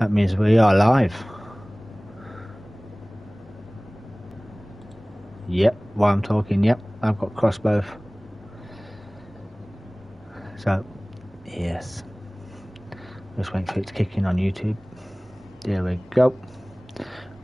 That means we are live. Yep, while I'm talking, yep, I've got cross both. So, yes. Just waiting for it to kick in on YouTube. There we go.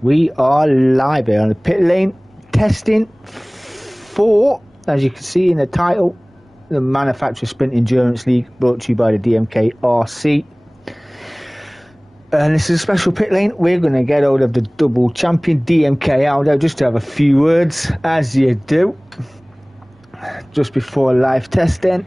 We are live here on the pit lane testing for, as you can see in the title, the Manufacturer Sprint Endurance League brought to you by the DMK RC. And this is a special pit lane. We're going to get hold of the double champion DMK Aldo just to have a few words, as you do, just before live testing.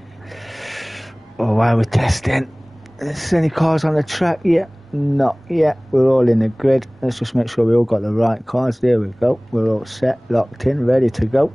Oh, or while we're testing. Is any cars on the track yet? Not yet. We're all in the grid. Let's just make sure we all got the right cars. There we go. We're all set, locked in, ready to go.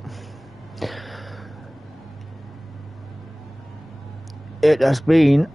It has been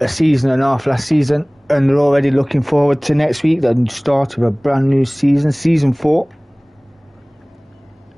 a season and a half last season and they're already looking forward to next week, the start of a brand new season, season four.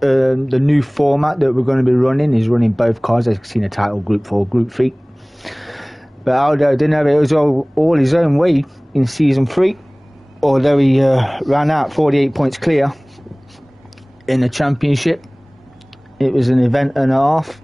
Um, the new format that we're going to be running is running both cars, as you can see in title, Group 4, Group 3. But Aldo didn't have it, it was all, all his own way in season 3, although he uh, ran out 48 points clear in the championship. It was an event and a half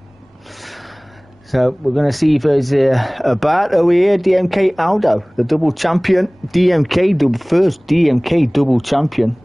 so we're going to see if there's a bat over here. DMK Aldo, the double champion. DMK, double, first DMK double champion.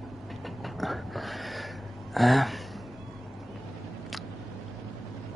Uh,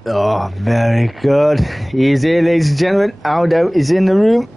oh, very good. He's here, ladies and gentlemen. Aldo is in the room.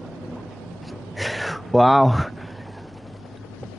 Wow.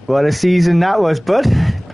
What a season that was, bud.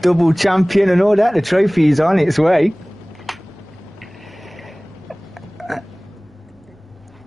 Double champion and all that. The trophy is on its way.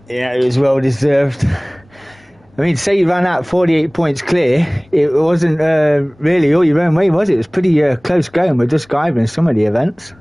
Yeah, it was well deserved. I mean, say you ran out 48 points clear, it wasn't uh, really all your own way, was it? It was pretty uh, close going with just in some of the events.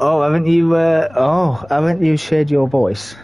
Oh, haven't you? Uh, oh, haven't you shared your voice?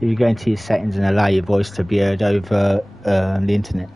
If You go into your settings and allow your voice to be heard over um, the internet.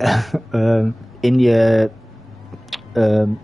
um, in your um.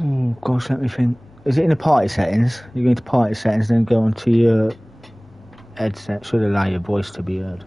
Oh, gosh, let me think. Is it in the party settings? You go into party settings, then go onto your headset. Should allow your voice to be heard.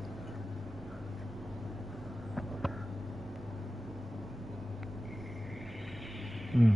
Hmm.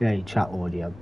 Yeah, chat audio.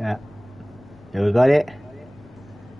Yeah. Have we got it?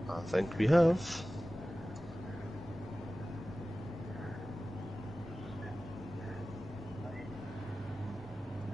I think we have.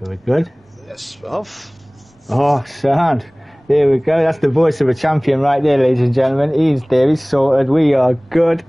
Are we good? Yes, we have. Oh, sound. There we go. That's the voice of a champion right there, ladies and gentlemen. He's there. He's sorted. We are good.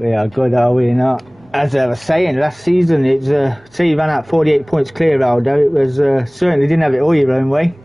We are good, are we not? As I was saying, last season, it's uh, say you ran out 48 points clear, Aldo. It was uh, certainly didn't have it all your own way.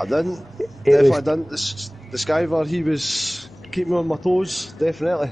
I didn't. It definitely was... didn't. The, the Skyver, he was keeping me on my toes, definitely.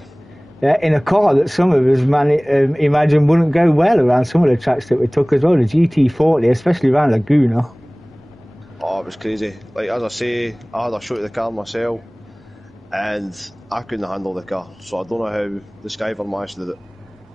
Yeah, in a car that some of us man, um, imagine wouldn't go well around some of the tracks that we took as well, the GT40, especially around Laguna. Oh, it was crazy. Like, as I say, I had a shot of the car myself, and I couldn't handle the car, so I don't know how the Skyver managed to do it.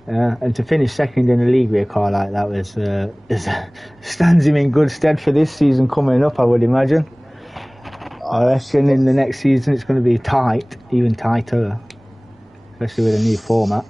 Yeah, and to finish second in the league with a car like that was uh, is, stands him in good stead for this season coming up, I would imagine. I reckon in the next season it's going to be tight, even tighter, especially with a new format.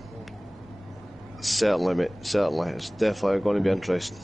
Certainly, mate. Certainly, it's definitely going to be interesting.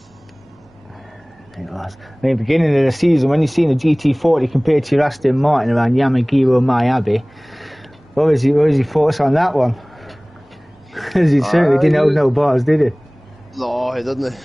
It was. I mean, beginning of the season, when you've seen a GT40 compared to your Aston Martin around Yamagiwa Miyabi, what was, your, what was your thoughts on that one? Because he certainly uh, didn't hold no bars, did he? No, he didn't.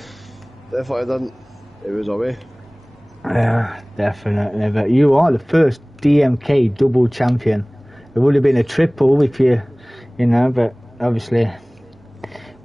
Definitely didn't. It was away. Yeah, definitely. But you are the first DMK double champion. It would have been a triple if you, you know, but obviously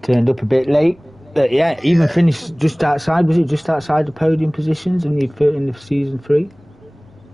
turned up a bit late. But yeah, even finished just outside. Was it just outside the podium positions And you the in the season three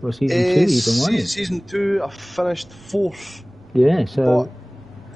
or season uh, two? Even season, season two, I finished fourth. Yeah, so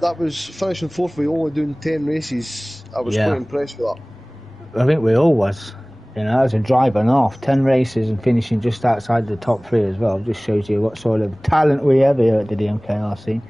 but that was finishing fourth. We only doing ten races. I was yeah. quite impressed with that. I think we all was. You know, as a driver and off, ten races and finishing just outside the top three as well. Just shows you what sort of talent we have here at the DMKRC.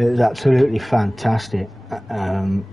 It was absolutely fantastic. Um,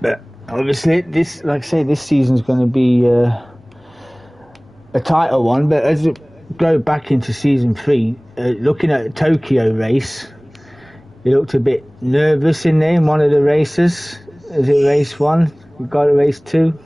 but obviously, this, like I say, this season's going to be uh, a tighter one. But as it go back into season three, uh, looking at the Tokyo race, he looked a bit nervous in there in one of the races. Is it race one? We got race two.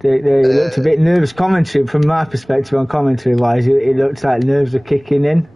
They, they looked a bit nervous. Commentary, from my perspective, on commentary wise, it, it looked like nerves were kicking in.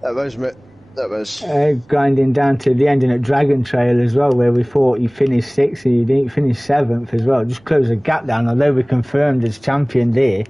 That was mate. That was. Uh, grinding down to the ending at Dragon Trail as well, where we thought you finished sixth and you didn't finish seventh as well. Just closed the gap down. Although we confirmed as champion there,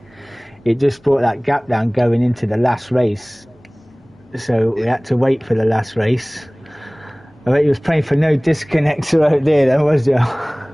it just brought that gap down going into the last race. So we had to wait for the last race. I bet you was praying for no disconnector out there, then was you?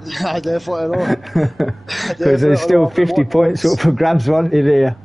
I definitely know. Because there's still 50 points up for grabs, wasn't there?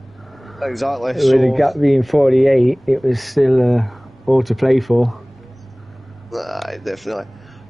Exactly. With so, the gap being 48, it was still uh, all to play for. Aye, definitely.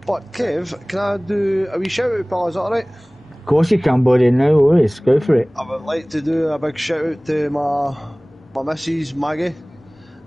But Kev, can I do a wee shout out, pal? Is that alright? Of course you can, buddy. No worries. Go for it. I would like to do a big shout out to my my missus Maggie.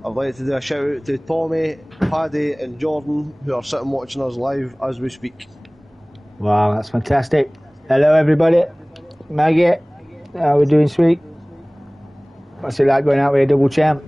I'd like to do a shout out to Tommy, Paddy, and Jordan who are sitting watching us live as we speak. Wow, that's fantastic. Hello, everybody. Maggie, how are we doing, sweet? What's it like going out with a double champ?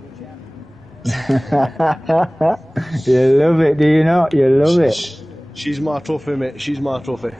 you love it, do you not? You love it. She's my trophy, mate. She's my trophy.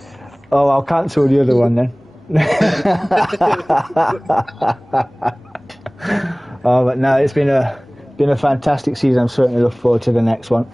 Oh, I'll cancel the other one then. oh, but no, it's been a been a fantastic season. I'm certainly looking forward to the next one.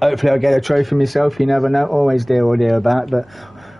Hopefully, I'll get a trophy for myself. You never know. Always there or thereabout. But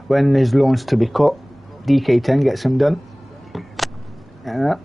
when there's lawns to be cut, DK10 gets them done. Yeah.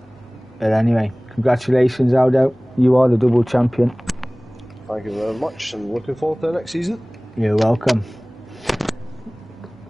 But anyway, congratulations, Aldo. You are the double champion. Thank you very much, and looking forward to the next season. You're welcome.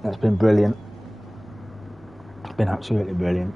That's been brilliant. It's been absolutely brilliant.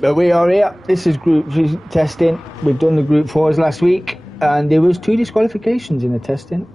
But we are here. This is group testing. We've done the group fours last week, and there was two disqualifications in the testing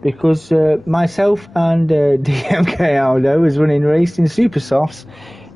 because uh, myself and uh, DMK Aldo was running racing super softs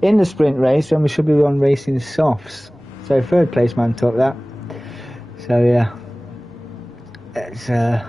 in the sprint race, and we should be on racing softs. So third place man took that. So yeah, it's uh,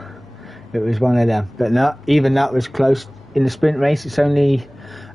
it was one of them. But not even that was close in the sprint race. It's only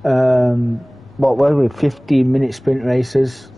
um, what were we? 15 minute sprint races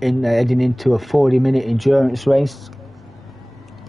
in uh, heading into a 40 minute endurance race,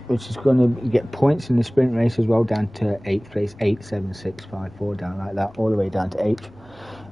which is going to get points in the sprint race as well, down to eighth place, eight, seven, six, five, four, down like that, all the way down to eighth.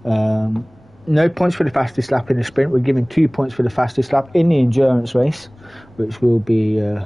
Um, no points for the fastest lap in the sprint. We're giving two points for the fastest lap in the endurance race, which will be uh,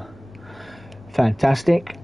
fantastic.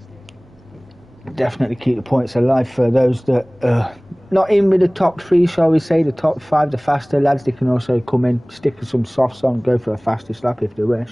Definitely keep the points alive for those that are not in with the top three, shall we say, the top five, the faster lads. They can also come in, stick some softs on, go for a fastest lap if they wish.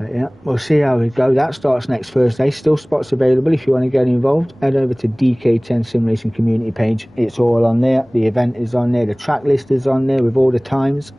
Yeah, we'll see how we go. That starts next Thursday. Still spots available if you want to get involved. Head over to DK10 Sim Racing community page. It's all on there. The event is on there. The track list is on there with all the times.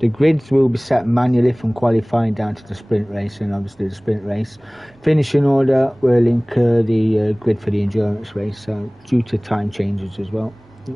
The grids will be set manually from qualifying down to the sprint race and obviously the sprint race. Finishing order will link uh, the uh, grid for the endurance race, so due to time changes as well. So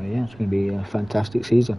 yeah, it's going to be a fantastic season.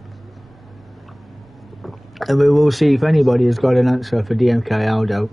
And we will see if anybody has got an answer for DMK Aldo.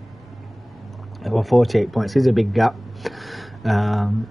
Well, 48 points is a big gap. Um,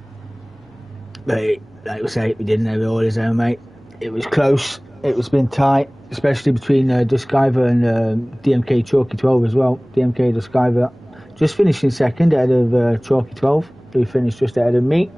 but like we say, we didn't have all his own, mate. It was close. It was been tight, especially between uh, Duskiver and uh, DMK Chalky 12 as well. DMK Duskiver just finishing second ahead of uh, Chalky 12, who finished just ahead of me.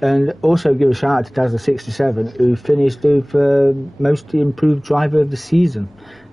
And also give a shout out to Dazzler 67, who finished for most improved driver of the season.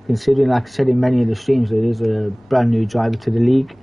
Considering, like I said in many of the streams, that he's a brand new driver to the league.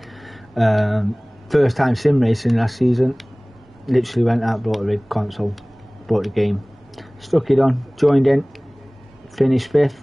Um, first time sim racing last season. Literally went out, bought a rig console, bought the game, stuck it on, joined in, finished fifth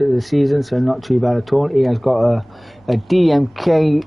of the season, so not too bad at all. He has got a, a DMK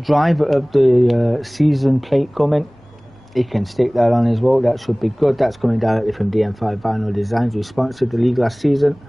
driver of the uh, season plate coming. He can stick that on as well. That should be good. That's coming directly from DM5 Vinyl Designs, who sponsored the league last season.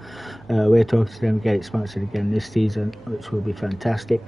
Uh, we're talking to them to get it sponsored again this season, which will be fantastic.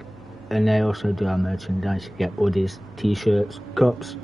And they also do our merchandise. You get hoodies, t-shirts, cups.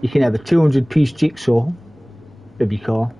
You can have a 200 piece jigsaw of your car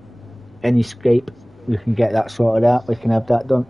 any scape, we can get that sorted out. We can have that done.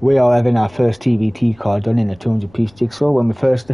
We are having our first TVT card done in a 200 piece jigsaw. When we first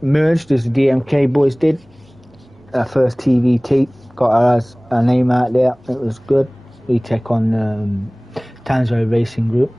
merged, as the DMK boys did, our first TVT got our, our name out there. It was good. We take on um, Tanzo Racing Group,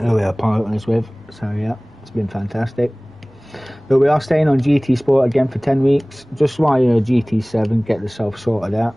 who we are partners with. So yeah, it's been fantastic. But we are staying on GT Sport again for 10 weeks, just while you know GT7 get yourself sorted out.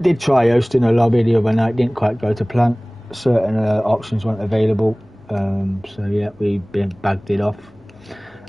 Did try hosting a lobby the other night, didn't quite go to plan. Certain uh, options weren't available, um, so yeah, we been bagged it off.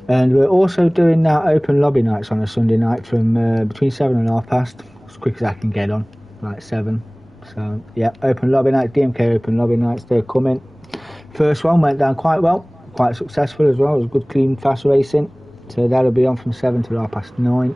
And we're also doing now open lobby nights on a Sunday night from uh, between seven and half past, as quick as I can get on, like seven. So yeah, open lobby nights, DMK open lobby nights, they're coming. First one went down quite well, quite successful as well. It was good, clean, fast racing. So that'll be on from seven to half past nine.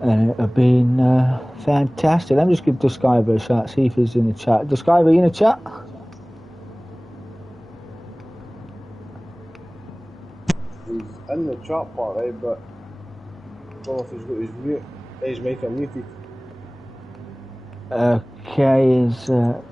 And it'll been uh, fantastic. Let me just give Discover a shout, see if he's in the chat. Discover, you in the chat? He's in the chat part, right? But I don't know if he's got his mute, his mic unmuted. Okay, his uh,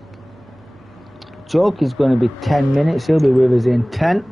joke is going to be 10 minutes. He'll be with us in 10.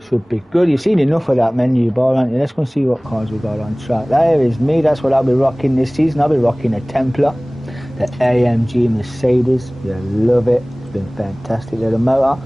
Should be good. You've seen enough of that menu bar, haven't you? Let's go and see what cars we got on track. There is me. That's what I'll be rocking this season. I'll be rocking a Templar, the AMG Mercedes. You love it. It's been fantastic little motor.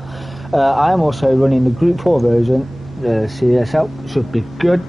Uh, I am also running the Group 4 version, the CSL. Should be good.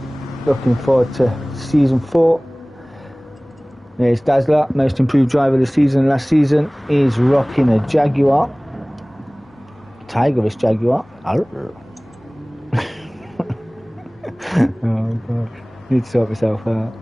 Looking forward to season 4. There's Dazzler, most improved driver of the season last season. He's rocking a Jaguar. Tigerish Jaguar. Oh god. Need to sort myself out.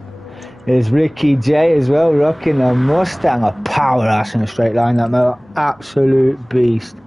There's Ricky J as well, rocking a Mustang, a powerhouse in a straight line. That motor, absolute beast.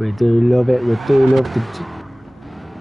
We do love it. We do love the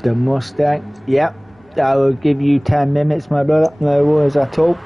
the Mustang. Yep, I will give you 10 minutes, my brother. No worries at all.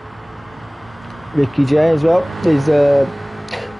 Ricky J as well. There's uh,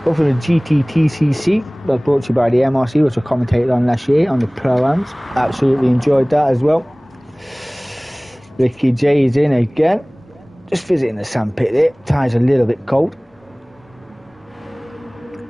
both of the GTTCC that brought to you by the MRC, which I commentated on last year on the Pro-Ams. Absolutely enjoyed that as well. Ricky J is in again. Just visiting the sandpit there. Tyre's a little bit cold.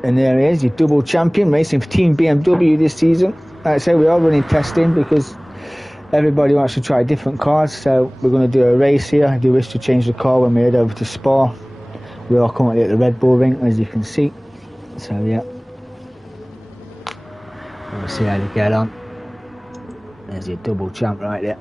And there he is, your double champion, racing for Team BMW this season. Like I say, we are running testing because everybody wants to try different cars. So we're going to do a race here. I do wish to change the car when we head over to Spa. We are currently at the Red Bull Ring, as you can see. So yeah, we'll see how they get on. There's your double champ right there.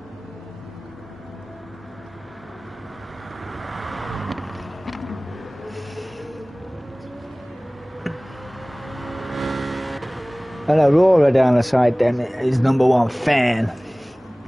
And Aurora down the side then is number one fan.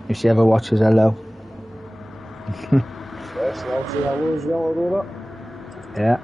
If she ever watches, hello. Yes, I'll as well, Aurora. Yeah.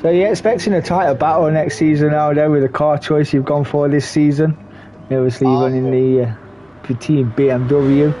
So you're expecting a tighter battle next season now then with the car choice you've gone for this season? Obviously Ah, running the uh, the team BMW.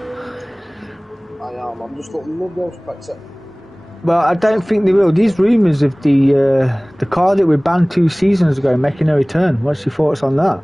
I am. I'm just hoping nobody else picks it. Well, I don't think they will. These rumours of the uh, the car that we banned two seasons ago making a return. What's your thoughts on that?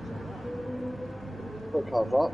What car's that?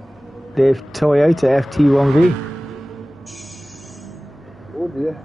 The Toyota FT1V. Oh dear.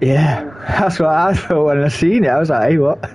Yeah, that's what I thought when I seen it. I was like, hey, what?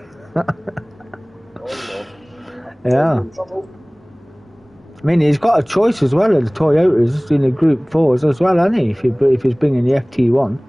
Oh yeah. I mean, he's got a choice as well of the Toyotas in the Group 4s as well, hasn't he? If, he, if he's bringing the FT1.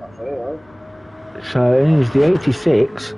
That's right. So he's the 86,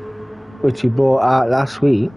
which he brought out last week.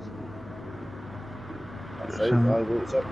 That's right, So- 86.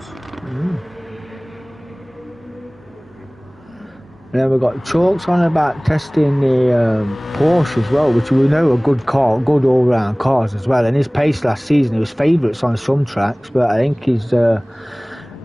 And then we've got Chalks on about testing the um, Porsche as well, which we know are good car, good all-round cars as well. And his pace last season, he was favourites on some tracks, but I think his uh,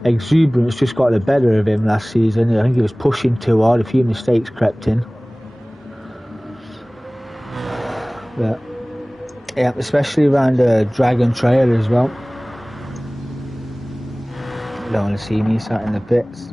exuberance just got the better of him last season. I think he was pushing too hard. A few mistakes crept in. But yeah, especially around the Dragon Trail as well. Don't want to see me sat in the pits.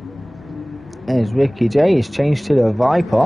There's Ricky J. He's changed to the Viper.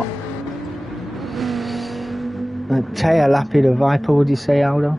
Uh, Taya Lappy the Viper, would you say, Aldo?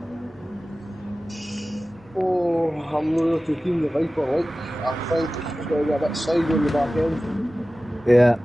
Oh, I'm not really too keen the Viper, like. I think it's going to be a bit side on the back end. Yeah.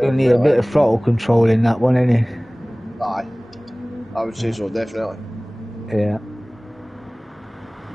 You'll need a bit of throttle control in that one, innit? Aye. I would say so, definitely. Yeah.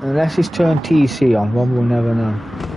Unless he's turned TC on, one will never know.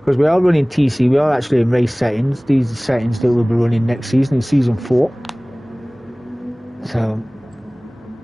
Because we are running TC, we are actually in race settings. These are settings that we'll be running next season, in season four. So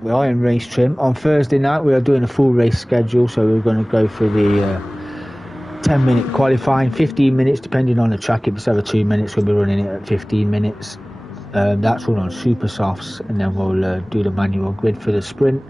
we are in race trim. On Thursday night, we are doing a full race schedule, so we're going to go for the uh, 10 minute qualifying, 15 minutes, depending on the track. If it's over two minutes, we'll be running it at 15 minutes. Um, that's run on super softs, and then we'll uh, do the manual grid for the sprint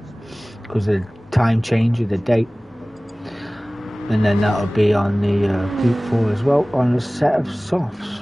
because of the time change of the date. And then that'll be on the uh, Group 4 as well on a set of softs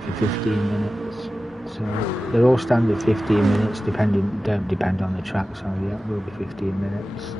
for 15 minutes. So they're all standard 15 minutes, depending don't depend on the track. So yeah, it will be 15 minutes.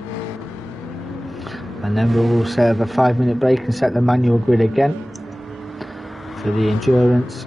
And then we'll also have a five minute break and set the manual grid again for the endurance.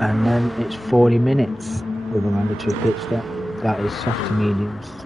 And then it's 40 minutes with a mandatory pit stop. That is soft to mediums.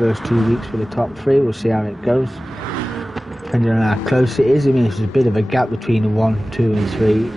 First two weeks for the top three, we'll see how it goes. Depending on how close it is, I mean, there's a bit of a gap between the one, two, and three,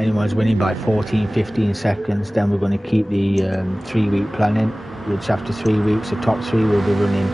anyone's winning by 14, 15 seconds, then we're going to keep the um, three week planning, which after three weeks, the top three will be running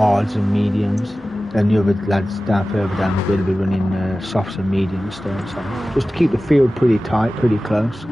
odds and mediums, and the other lads down further down will be running uh, softs and mediums. So just to keep the field pretty tight, pretty close.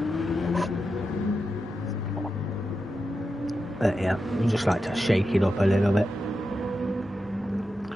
But yeah, we just like to shake it up a little bit.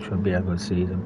Should be a good season.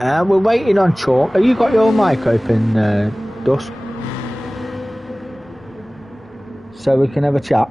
Uh, we're waiting on chalk. Have you got your mic open, uh, Dusk? So we can have a chat.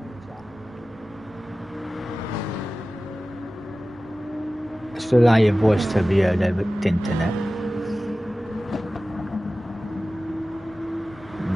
Just allow your voice to be heard over the internet.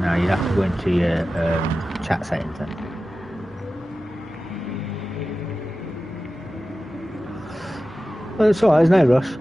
No, you have to go into your um, chat settings then. Well, it's alright, there's no rush.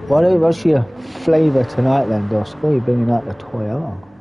What what's your flavour tonight then, Dusk? What are you bringing out the Toyota?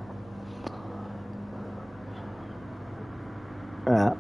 Yeah.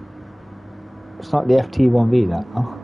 It's not the FT1V that? Oh.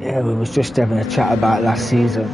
Yeah, we was just having a chat about last season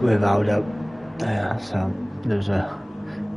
with Aldo. Yeah, so there was a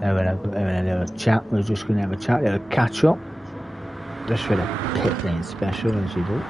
having a, having a little chat. We are just going to have a chat, a little catch up, just for the pit lane special as you do.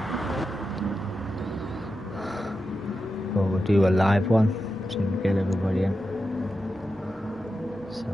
Well, we'll do a live one to get everybody in. So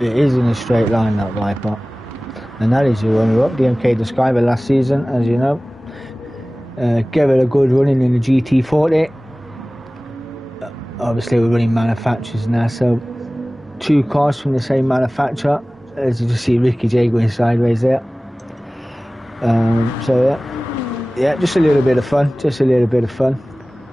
it is in a straight line that Viper, and that is your runner-up, DMK Describer last season, as you know. Uh, gave it a good running in the GT40 obviously we're running manufacturers now, so two cars from the same manufacturer. As you just see Ricky J going sideways there. Um, so yeah, yeah, just a little bit of fun, just a little bit of fun.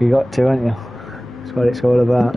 You got to, haven't you? That's what it's all about.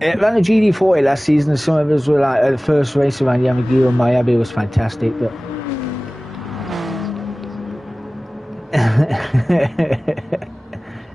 It ran a GT40 last season. And some of us were like, the first race around Yamagiwa and Miyabi was fantastic, but.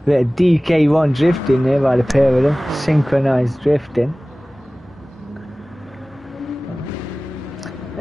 Bit of DK1 drifting there by the pair of them, synchronized drifting.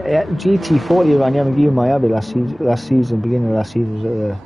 GT40 ran Yamagiwa Miyabi last season, last season, beginning of last season, was uh,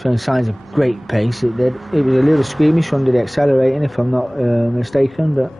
showing signs of great pace. It did. It was a little squeamish under the accelerating, if I'm not uh, mistaken, but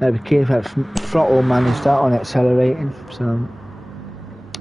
maybe Keith had throttle managed that on accelerating. So,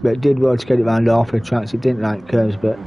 but it did well to get it around half the tracks. It didn't like curves, but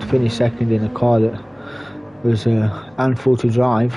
to finish second in a car that was a handful to drive.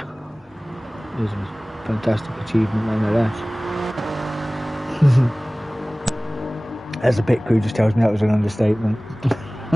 Was a fantastic achievement nonetheless. As the pit crew just tells me that was an understatement.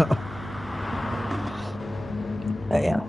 yeah.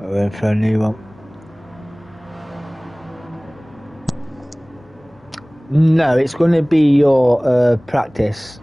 We're in for a new one. No, it's going to be your uh, practice,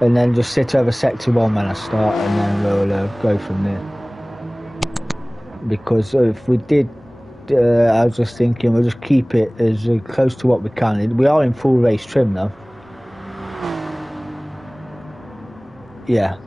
and then just sit over sector one when I start, and then we'll uh, go from there. because if we did, uh, I was just thinking we'll just keep it as uh, close to what we can. We are in full race trim though. Yeah.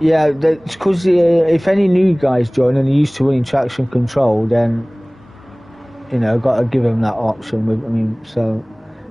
Yeah, that's because uh, if any new guys join and they're used to running traction control, then you know, got to give them that option. I mean, so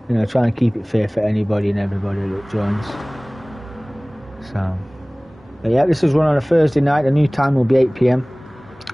you know, try and keep it fair for anybody and everybody that joins. So, but yeah, this is run on a Thursday night. The new time will be 8 p.m.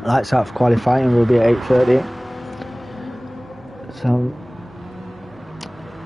Lights out for qualifying will be at 8:30. So,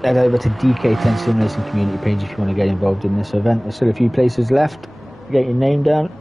head over to DK10 Sim Racing community page if you want to get involved in this event. There's still a few places left. Get your name down.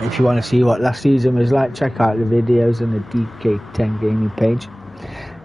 If you want to see what last season was like, check out the videos on the DK10 gaming page.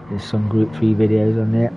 There's some Group 3 videos on there.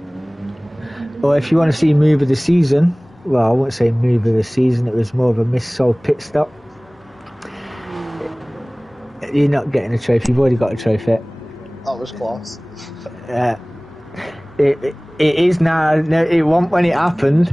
Or if you want to see move of the season, well, I wouldn't say move of the season, it was more of a missold pit stop. You're not getting a trophy, you've already got a trophy. That was class. Uh, it, it, it is now, no, it wasn't when it happened.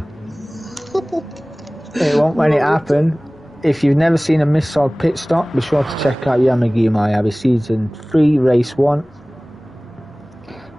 it wasn't when it happened. If you've never seen a missold pit stop, be sure to check out Yamagiwa Miyabi Season 3, Race 1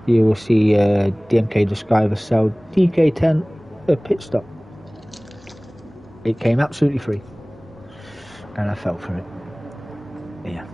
you will see uh, DMK Discover sell DK10 a pit stop. It came absolutely free, and I fell for it. Yeah.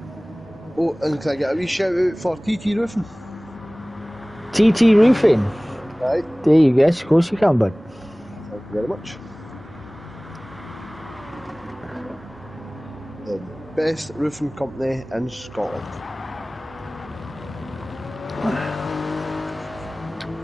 Oh, and can I get a wee shout out for TT Roofing? TT Roofing. Right. There you go. Of course you can, bud. Thank you very much. The best roofing company in Scotland.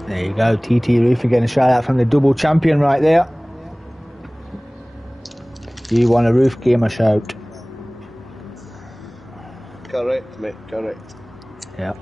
There you go, TT Roofing getting a shout out from the double champion right there. You want a roof, game a shout. Correct, mate, correct. Yeah.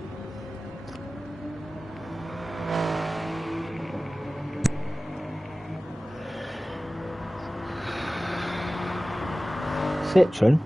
Citroen.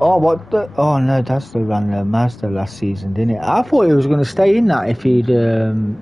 Oh, what the? Oh no, that's the ran the Mazda last season, didn't it? I thought he was going to stay in that if he'd um,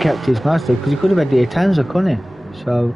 kept his Mazda because he could have had the Atenza, couldn't he? So,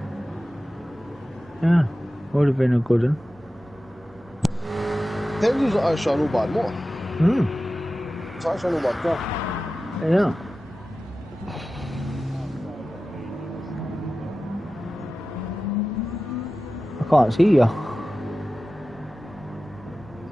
yeah, would have been a good one. Tenzo's actually no bad motor. Hmm. It's actually no bad car. Yeah. I can't see you.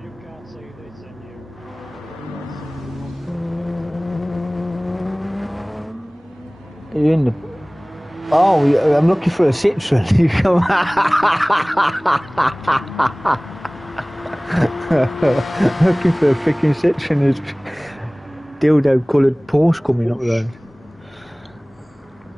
You can't see you. You're in the. Oh, uh, I'm looking for a Citroen. You come. looking for a freaking Citroen. There's dildo coloured Porsche coming up there.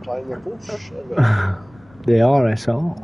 Trying your Porsche. They are SR.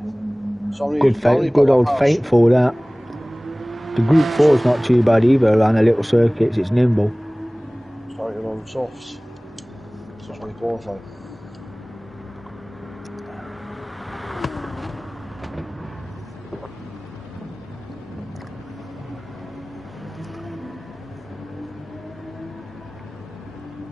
Somebody Good, fa- good old Fateful that. The Group 4 is not too bad either around the little circuits. It's nimble. Starting on softs. So it's really qualifying.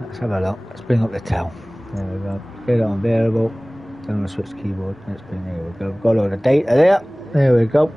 Let's have a look. Let's bring up the tail. There we go. Get on variable. Then we'll switch keyboard. Let's bring there we go. Got all the data there. There we go.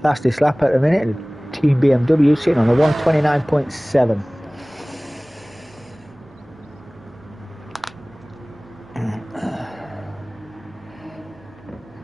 Fastest lap at the minute. Team BMW sitting on a 129.7.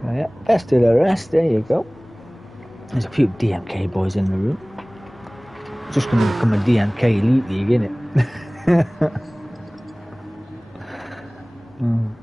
So yeah, best of the rest. There you go. There's a few DMK boys in the room. Just going to become a DMK Elite League, innit? Mm.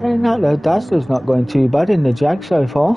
Saying that Dazzler's not going too bad in the Jag so far.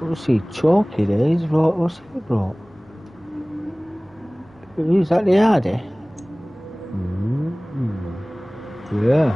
What's he chalky there? He's brought, what's he brought? Who's that, the Hardy? Mm. Yeah.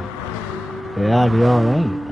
The Hardy alright.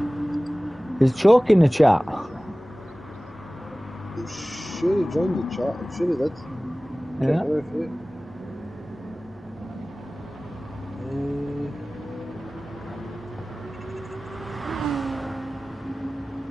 Is Chalk in the chat? I'm sure he joined the chat. I'm sure he did. Yeah. It. Uh,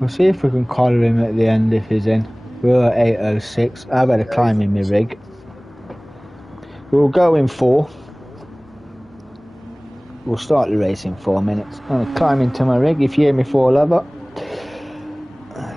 We'll see if we can collar him at the end if he's in. We're at 806. I've had a climb in my rig. We'll go in four. We'll start the race in four minutes. I'm gonna climb into my rig. If you hear me fall over,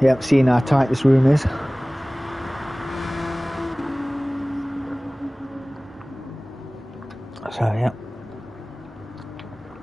you haven't how tight this room is. So yeah,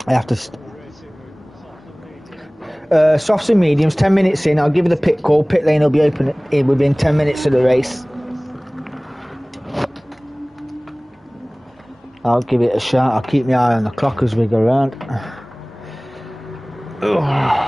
I have to. Uh, softs and mediums, 10 minutes in, I'll give you the pit call. Pit lane will be open in within 10 minutes of the race. I'll give it a shot. I'll keep my eye on the clock as we go around. Ugh.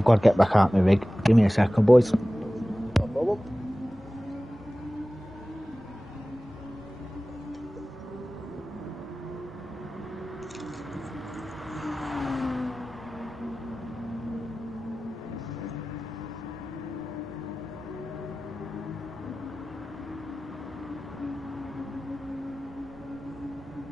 I've got to get back out my rig. Give me a second, boys.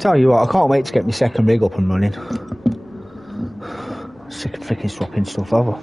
Tell you what, I can't wait to get my second rig up and running. Sick of freaking swapping stuff over.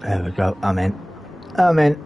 There we go, I'm in. I'm in.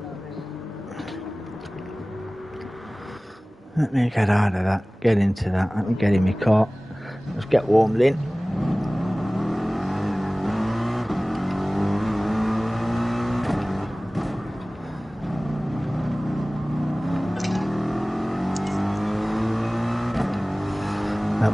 Let me get out of that, get into that, let me get in my car. Let's get warmed in.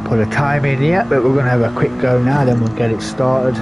Put a time in yet, but we're going to have a quick go now, then we'll get it started.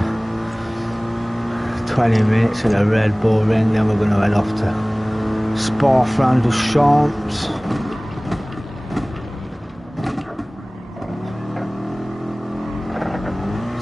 20 minutes at the Red Bull Ring, then we're going to head off to Spa Francorchamps.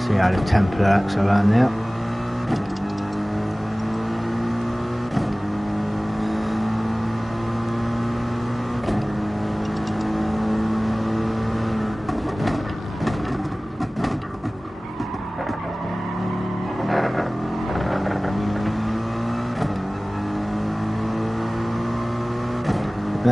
See how the temple acts around there.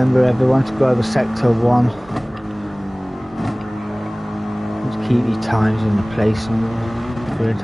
Remember everyone to go over sector one. Just keep your times in the place on the grid.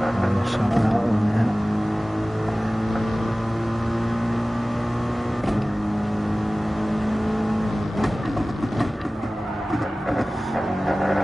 And we'll sort that one out.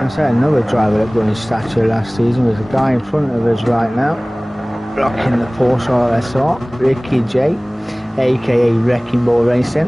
I say another driver that won his statue last season was a guy in front of us right now, rocking the Porsche RSR, Ricky J, aka Wrecking Ball Racing,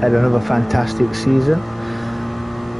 had another fantastic season.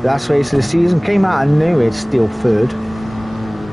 Last race of the season came out and knew he'd still third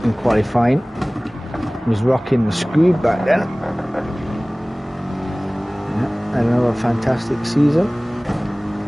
in qualifying. Was rocking the screw back then. Yeah, had another fantastic season.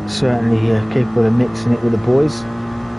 Certainly uh, capable of mixing it with the boys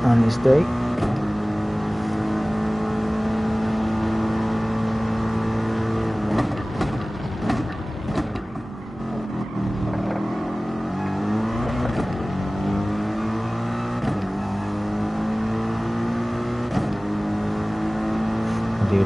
on his day.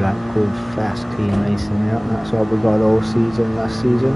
I fast, clean racing out. That's what we got all season last season.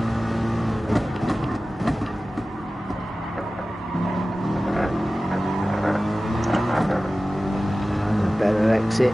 And a better exit.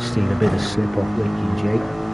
Just need a bit of slip off Ricky Jake.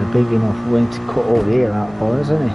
a big enough wing to cut all the air out for isn't he?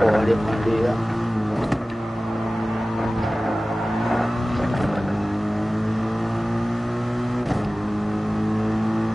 Oh, I didn't want to do that.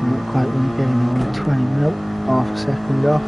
Not quite when getting on 20 mil, half a second off,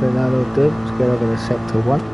but that'll do. Let's get over to sector 1.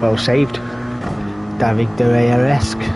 Well saved. David De Gea-esque.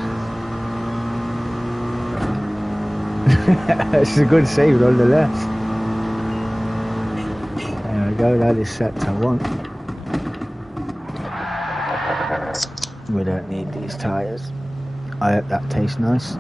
It's a good save nonetheless. There we go, that is set sector 1. We don't need these tyres. I hope that tastes nice.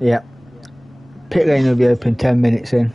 Yeah. Pit lane will be open 10 minutes in.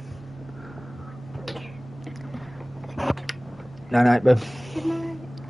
Night night, bub.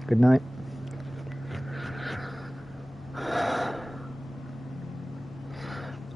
Good night.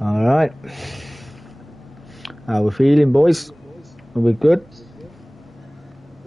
All right. How we feeling, boys? Are we good?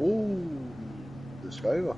Ooh, the Skyver.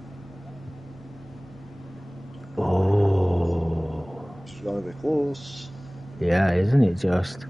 Oh, She's gonna be close. yeah, isn't it just?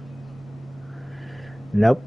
Nope.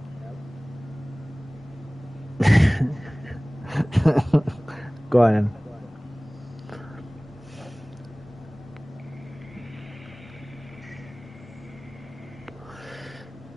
Go on then.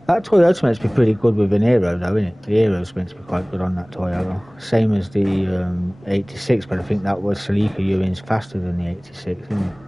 That Toyota's meant to be pretty good with an Aero though, isn't it? The Aero's meant to be quite good on that Toyota. Same as the um, 86, but I think that was Salika Ewing's faster than the 86, isn't it?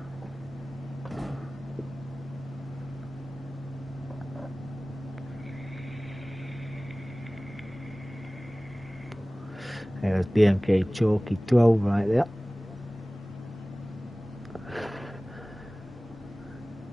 There's BMK Chalky 12 right there.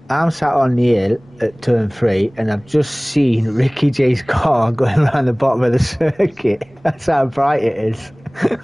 I'm sat on the hill at turn three and I've just seen Ricky J's car going around the bottom of the circuit. That's how bright it is.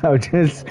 I've just,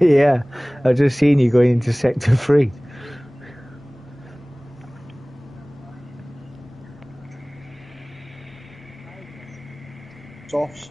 yeah, I've just seen you going into sector three. Softs.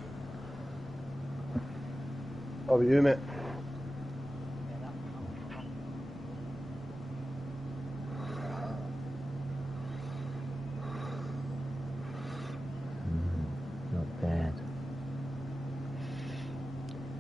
How about you, mate? Not bad.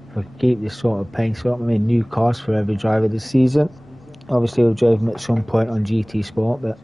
If we keep this sort of pace up, I mean, new cars for every driver this season. Obviously, we've drove them at some point on GT Sport, but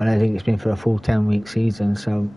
I don't think it's been for a full 10 week season, so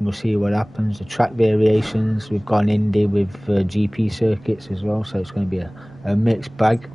we'll see what happens. The track variations, we've gone Indy with uh, GP circuits as well, so it's going to be a, a mixed bag.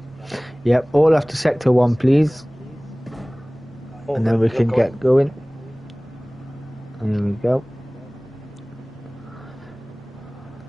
Yep, all after sector one, please, and then we can get going. And There we go.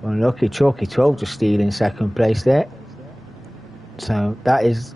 Unlucky Chalky 12 just stealing second place there. So that is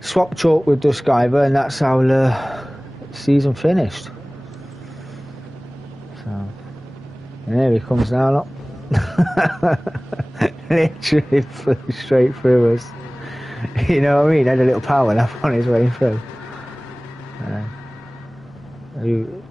swap chalk with Duskiver, and that's how the season finished. So and there he comes now, look. Literally flew straight through us. You know what I mean? Had a little power nap on his way through. Uh, who,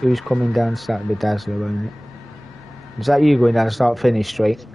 who's coming down Saturday Dazzler, won't it? Is that you going down to start finish straight?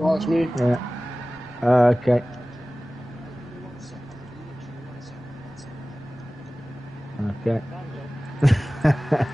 It's me. Yeah. Uh, okay. Okay.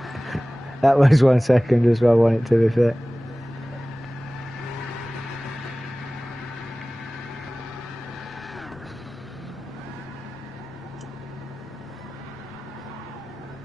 that was one second as well, want it to be fit.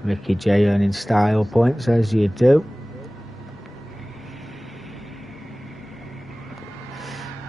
Ricky J earning style points as you do.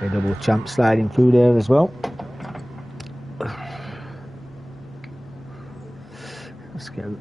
A double champ sliding through there as well. Let's go. I hope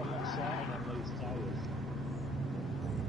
I'm not starting on these tires.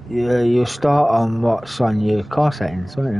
Yeah, you start on what's on your car settings, won't you?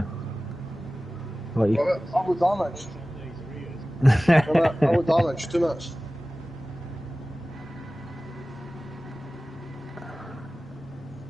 What you? I was. These rears. I was damaged. Two minutes.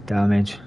Damage.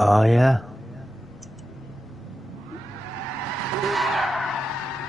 Oh yeah.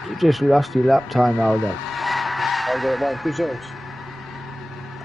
You just lost your lap time, Aldo. Get it back. Two seconds.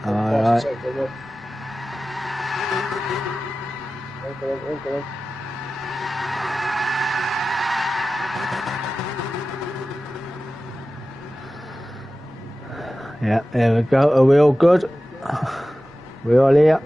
Alright. Second, look. Yeah, there we go. Are we all good? We all here?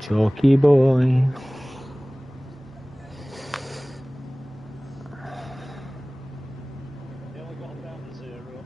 Chalky boy. Nearly got them down to zero.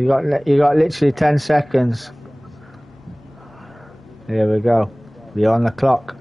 You got you got literally ten seconds. Here we go. We're on the clock.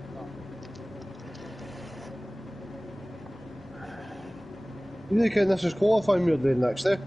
You think this is qualifying we're doing next, eh?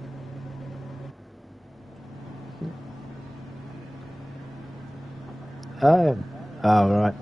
Oh, oh right.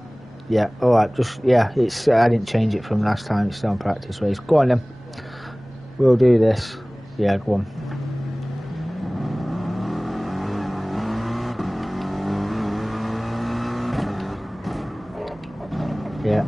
Yeah. All right. Just yeah. It's I didn't change it from last time. It's still on practice race. Go on then. We'll do this. Yeah. Go on. Yeah.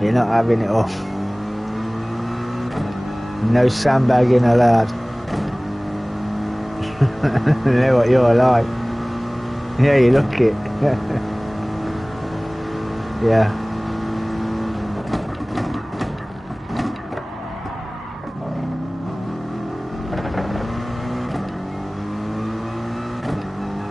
You're not having it all. No sandbagging allowed. I know what you're like. Yeah, you look it. yeah.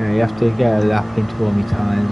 Yeah, you have to get a lap into all my tyres.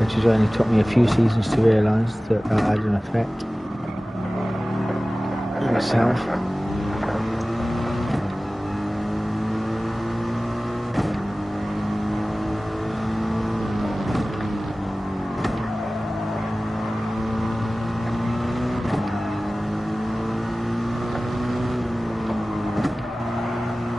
Which has only took me a few seasons to realise that that had an effect. on Myself.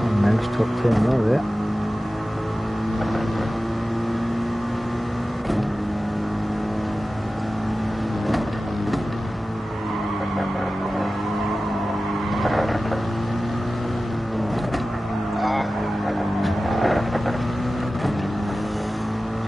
And most tucked in, love it.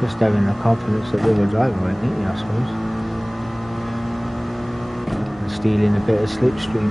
Just having the confidence that the other driver won't you, I suppose. And stealing a bit of slipstream.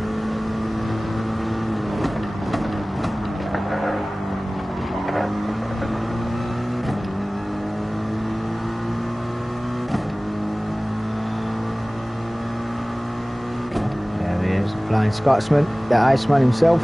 There he is, flying Scotsman, the Iceman himself.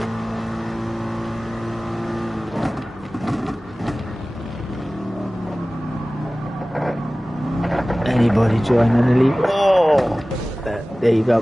Anybody join on the lead? Oh, there, there you go.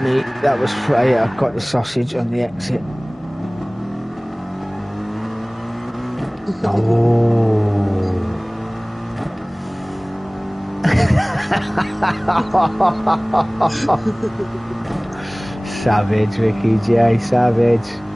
Me, that was Frey. I got the sausage on the exit. Oh. savage, Ricky J. Savage.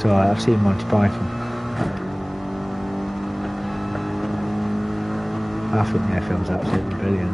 That's alright, I've seen Monty Python. I think their film's absolutely brilliant,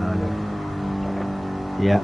do. Yeah,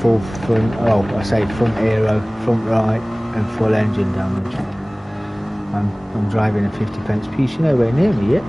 full front, oh, I say front aero, front right, and full engine damage. I'm, I'm driving a 50 pence piece, you're nowhere near me yet.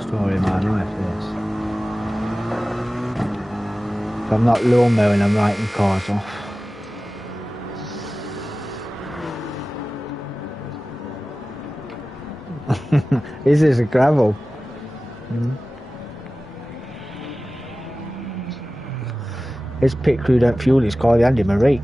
Story of my life, this. I'm not lawn mowing, I'm writing cars off. this is a gravel. Mm. His pit crew don't fuel his car, they hand a rake.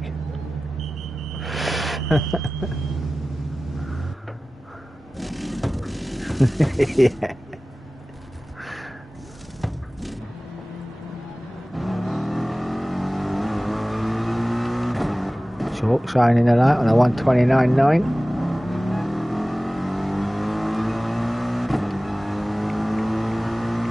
yeah. Shining a light on a 129.9.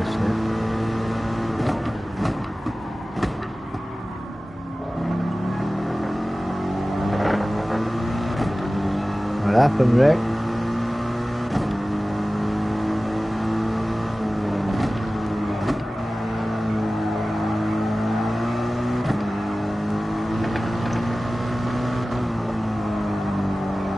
the slip. What happened, Rick?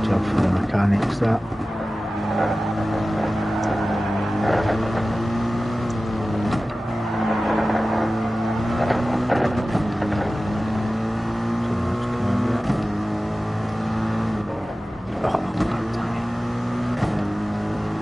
Good job for the mechanics that. Too much going yet. Oh, God damn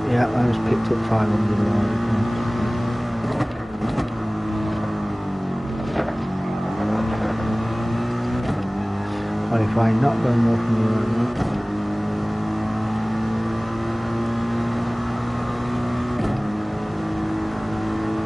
it. Yeah, I just picked up 500 already. Qualifying not going well for me right now.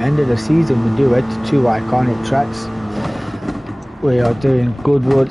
End of the season, we do it to two iconic tracks. We are doing Goodwood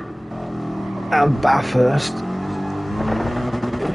and Bathurst,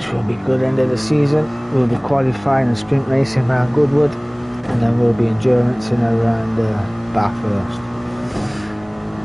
which will be good end of the season. We'll be qualifying and sprint racing around Goodwood, and then we'll be endurance in around uh, Bathurst.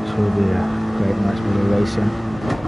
Which will be a great match bit of racing.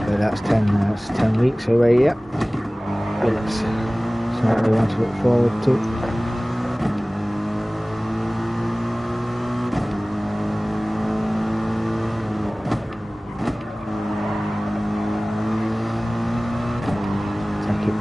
So that's ten, that's ten weeks away yet. But it's something we want to look forward to.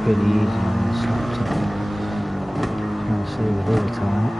Take it pretty easy on this laptop. Can't see with all the time.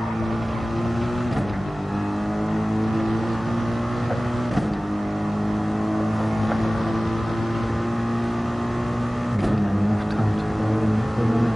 Haven't had enough time to go in and come in.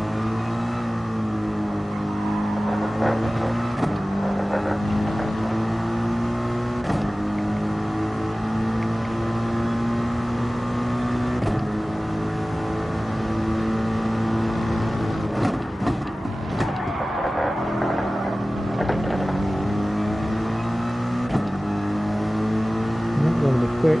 Not going to be quick.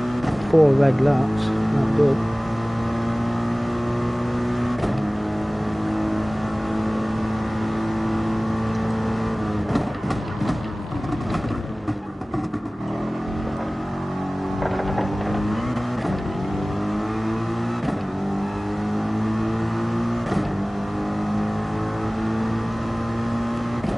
Four red laps. Not good.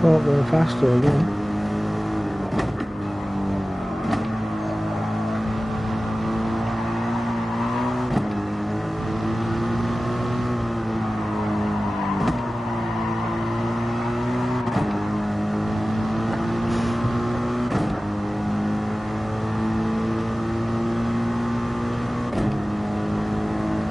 Twelve going faster again.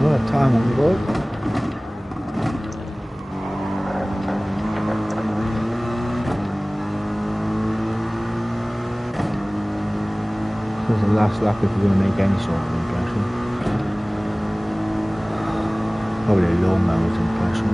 What a time on the board. This is the last lap if we're going to make any sort of impression. Probably a lawnmower's impression.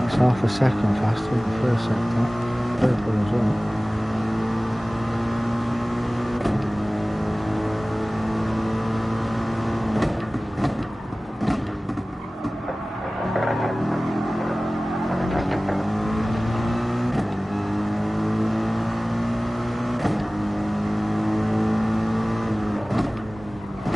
That's half a second faster than the first sector. Purple as well.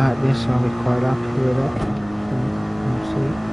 Like this, I'll be quite happy with it. And, and see.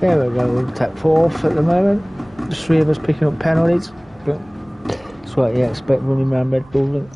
There we go, we'll take fourth at the moment. The three of us picking up penalties. That's what you expect running around Red Bull. look.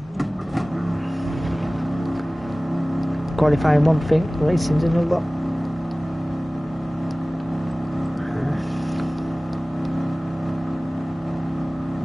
Qualifying one thing, racing's another.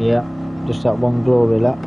Yeah, just that one glory lap.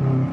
Hmm.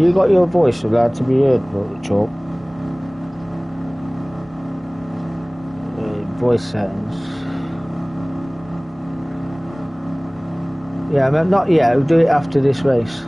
You got your voice allowed to be heard, but chalk. Uh, voice settings. Yeah, not yet. We'll do it after this race.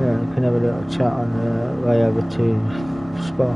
Yeah, we can have a little chat on the way over to Spa.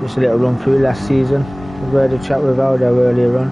Just a little run through last season. We had a chat with Aldo earlier on.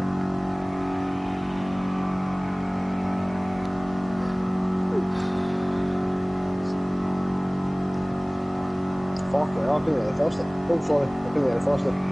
Fuck it, I couldn't get the first one. Oh, sorry, I couldn't get the first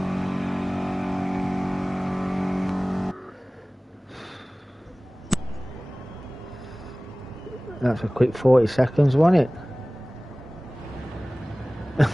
That's a quick 40 seconds, wasn't it?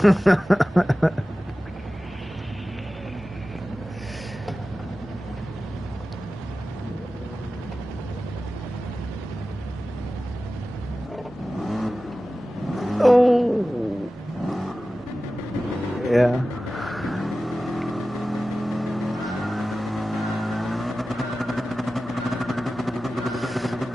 oh!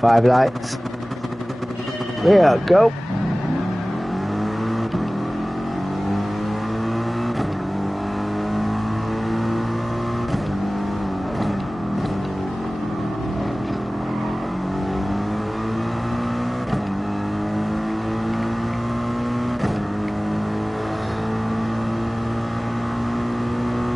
Five lights. Yeah, go.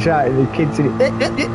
Like shouting the kids in it.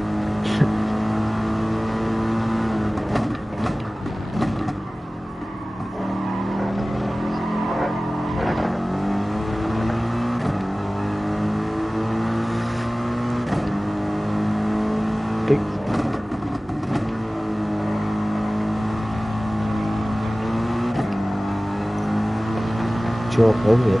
Chalk over it.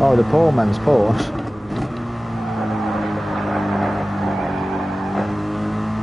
Oh, the poor man's Porsche.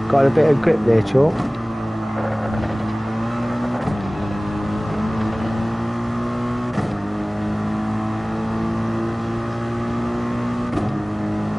Got a bit of grip there, Chalk.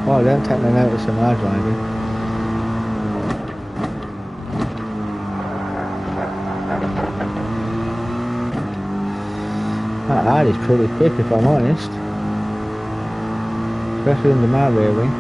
Oh, don't take no notice of my driving. That hard is pretty quick if I'm honest. Especially under my rear wing.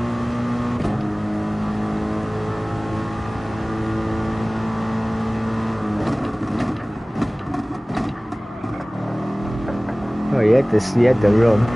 Oh, you had to, you had to run.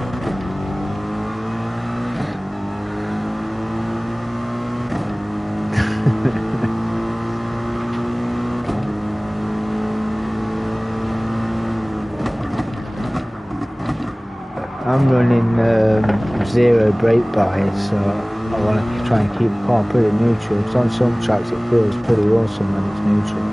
I'm running um, zero brake bias, so I want to try and keep the car pretty neutral. 'cause on some tracks it feels pretty awesome when it's neutral.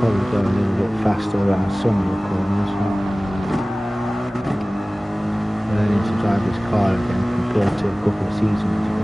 Probably go a little bit faster around some of the corners. Learning to drive this car again compared to a couple of seasons ago.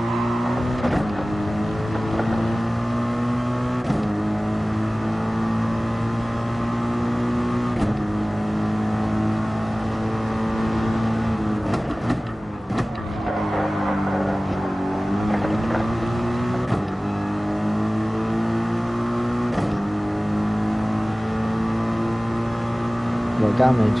Got damage.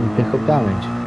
You pick up damage.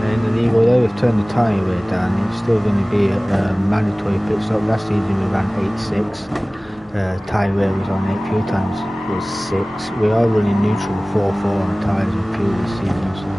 And in the Eagle, though, we've turned the tyre weight down. It's still going to be a, a mandatory pit stop. Last season we ran 8.6. Uh, tyre weight was on 8 fuel times was 6. We are running neutral 4-4 on tyres and fuel this season. So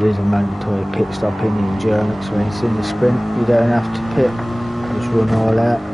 there is a mandatory pit stop in the endurance race. In the sprint, you don't have to pit. Just run all out.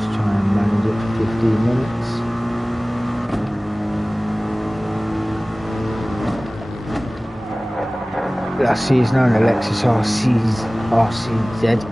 Just try and manage it for 15 minutes. Last season on a Lexus RC's RCZ.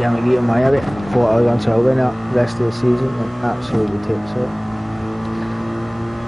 Yamagiwa Miyabi thought I was on to a winner rest of the season and absolutely tips up.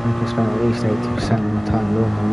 I I spent at least 80% of my time on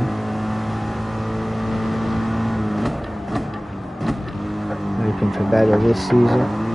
it. Hoping for better this season.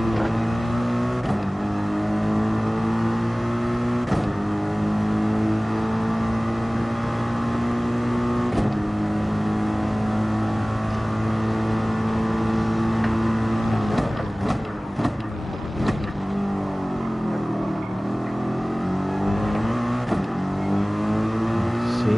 See,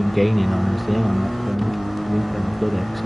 champion gaining on us there on that corner. We've been a good exit.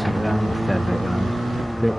Sit down a fair bit around. Bit.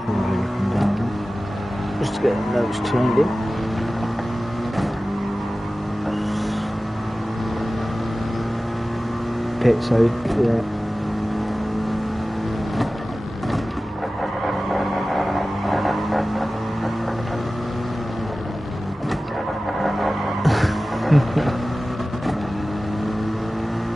Before we come down. Just to get the nose turned in. Pit side, yeah.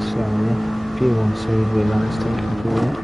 Slowly. Few one side where lights taking forward.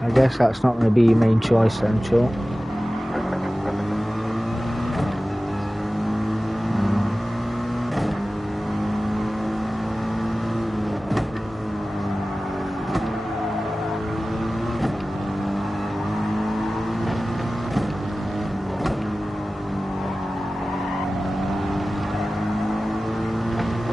I guess that's not going to be your main choice then, sure.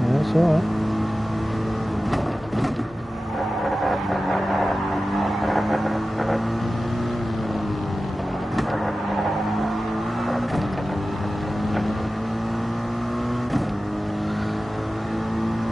Yeah, that's alright.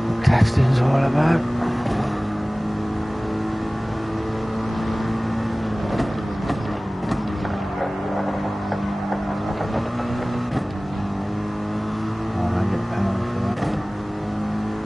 What testing's all about. Oh, I get a penalty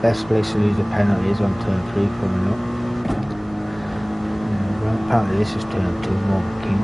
for a penalty is on turn three coming up. Yeah, well, apparently this is turn two, Morgan King.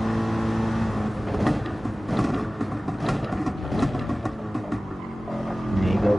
There you go.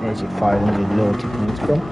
There's your 500 loyalty points gone.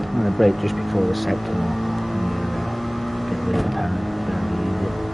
I'm going to break just before the sector mark. and, uh, Get rid of the penalty. Very easy.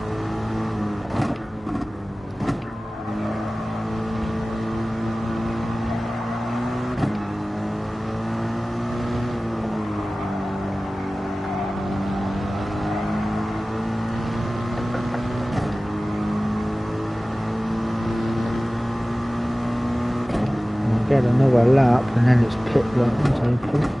Another lap and then it's pit lanes open.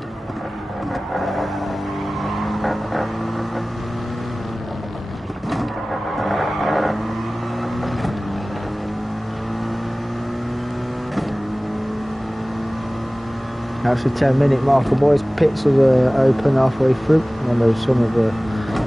That's the 10 minute marker boys. Pits are uh, open halfway through. Know some of the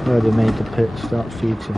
already made the pit start due to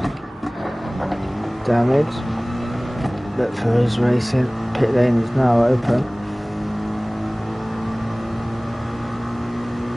damage. But for his racing, pit lane is now open.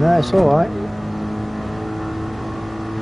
No, it's alright.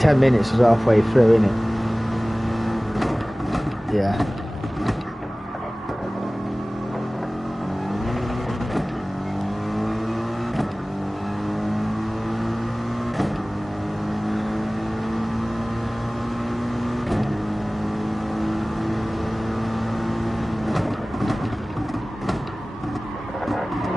10 minutes is halfway through, it? Yeah.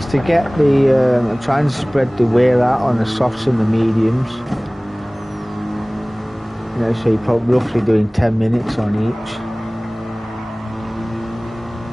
It's to get the, um, try and spread the wear out on the softs and the mediums. You know, so you're probably roughly doing 10 minutes on each.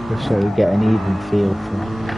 Just so you get an even feel for it.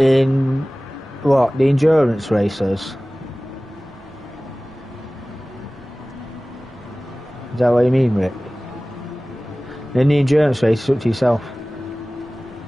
In what the endurance races? Is that what you mean, Rick? In the endurance race, it's up to yourself.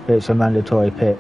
It's a mandatory pit.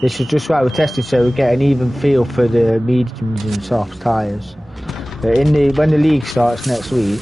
This is just why we're testing, so we get an even feel for the mediums and soft tyres. But in the when the league starts next week,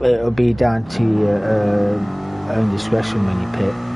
it'll be down to your uh, own discretion when you pit.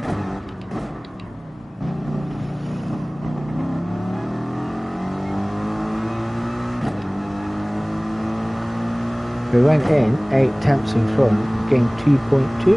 We went in, 8 tenths in front, gained 2.2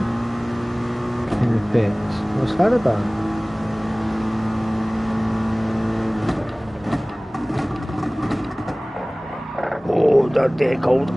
in the pits. What's that about? Oh, that day cold.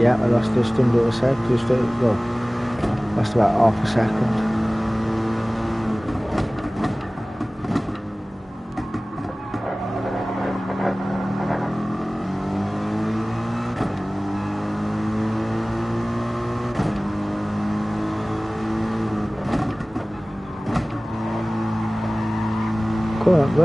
Yeah, I lost just under a sec, just a, well, lost about half a second.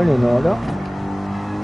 Running order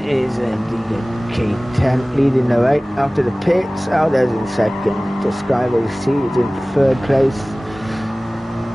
is uh, the K10 leading the way after the pits. Aldez in second. Skyway C is in third place.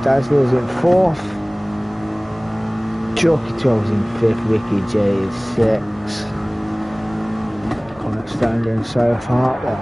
Dazzler's in fourth. Chalky 12 is in fifth. Ricky J is sixth. Connor Standing so far. But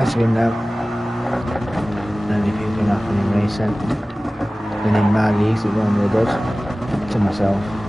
as you know, only people can happen in racing. And in my leagues, it normally does. To myself.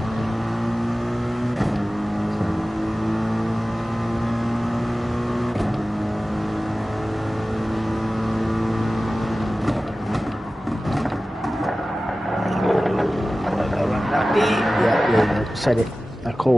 Yeah, yeah, said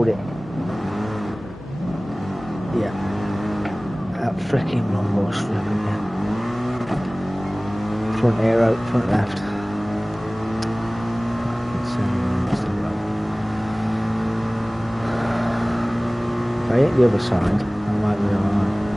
it. Yeah. That freaking strip again. Front aero, front left. Minutes to. If I hit the other side, I might be alright.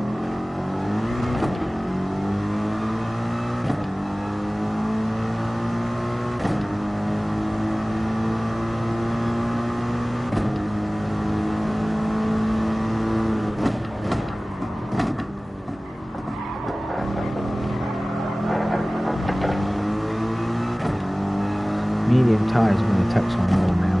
Medium tyres are going to take some more now.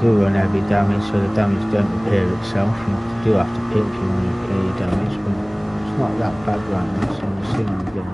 do run heavy damage, so the damage don't repair itself. You have to do have to if you want to repair your damage, but it's not that bad right now, so we'll see how we get on.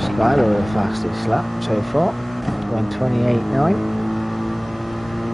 Skyler the fastest lap so far, 128.9.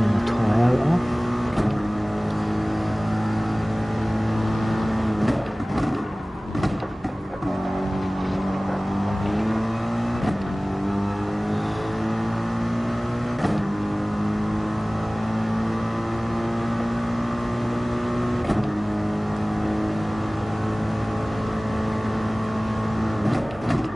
And a Toyota.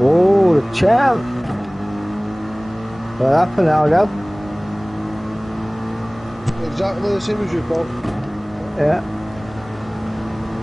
Oh, the champ! What happened, Aldo? Exactly the same as you, Paul. Yeah.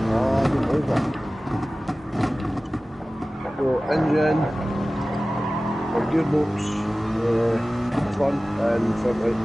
Oh, I didn't believe that. So, engine, or gearbox, uh, front and front right.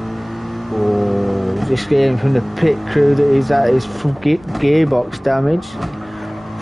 Oh, this getting from the pit crew that he's at his front ge- gearbox damage.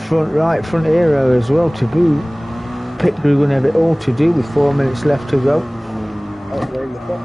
Front right, front aero as well to boot. Pit crew gonna have it all to do with four minutes left to go. Outline the top.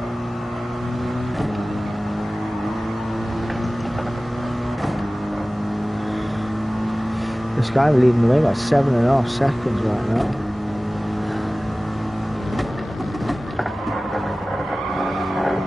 Guy leading the way by seven and a half seconds right now.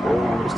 Oh,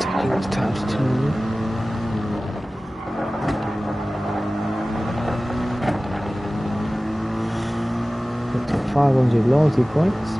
up 500 loyalty points.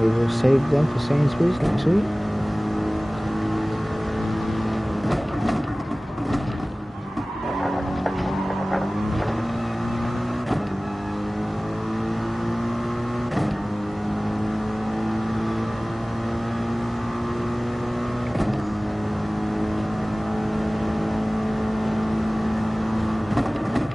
We will save them for Saint's Sainsbury's next week.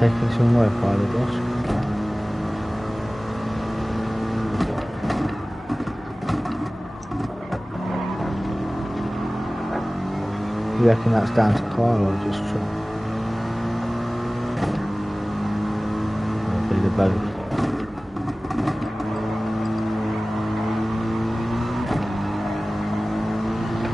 Taking some this. You reckon that's down to Carl or just? Or a bit of both?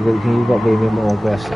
You got, you to be a bit more aggressive.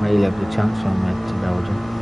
Well, you'll have the chance on mate to Belgium.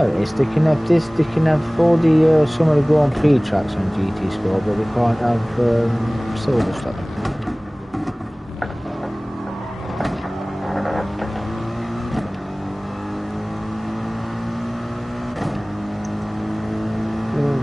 You notice they can have this, they can have all the uh, some of the Grand Prix tracks on GT Sport, but they can't have um, Silverstone. Mm.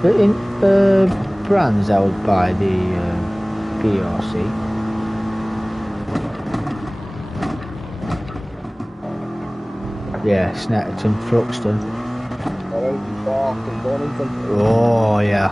But in uh, brands held by the uh, BRC, yeah, Snetterton, Thruxton. And. Oh yeah.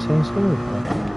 Saying something?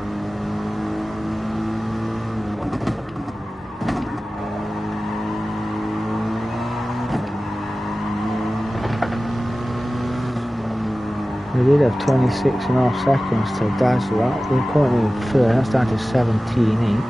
Did have 26 and a half seconds to dazzle that. We're currently that's down to 17 each.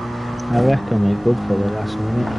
I reckon we're good for the last minute.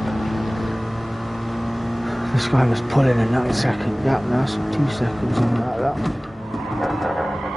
This guy was pulling a 9 second gap now, so 2 seconds on that lap.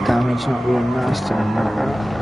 Damage not being nice to him like that.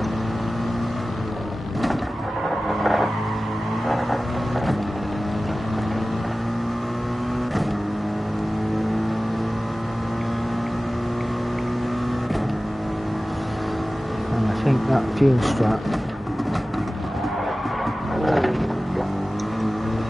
I think that fuel strap.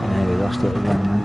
Yeah, we lost it again, man.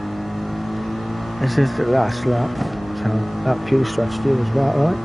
This is the last lap, so that fuel strap still was about right.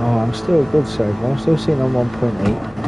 Oh, I'm still good so far. I'm still sitting on 1.8.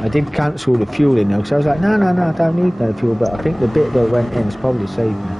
I did cancel the fuel in though, because I was like, no, no, no, I don't need no fuel, but I think the bit that went in has probably saved me.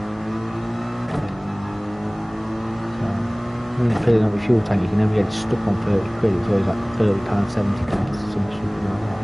So, when you're filling up the fuel tank, you can never get stuck on 30 quid. It's always like £30, 70 pence, some stupid like that.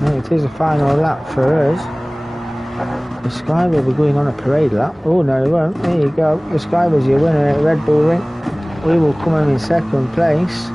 No, it is a final lap for us. The Sky will be going on a parade lap. Oh no, it won't. There you go. The Sky was your winner at Red Bull Ring. We will come home in second place.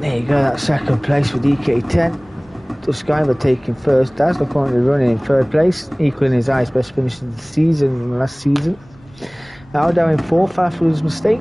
There you go, that second place for DK10. The Skyver taking first. Dazzler currently running in third place, equaling his highest best finish of the season last season. Now down in fourth after his mistake.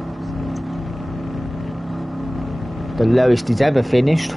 The lowest he's ever finished.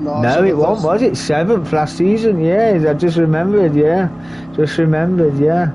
No, so it wasn't, was it? Seventh last season, yeah. I just remembered, yeah. Just remembered, yeah.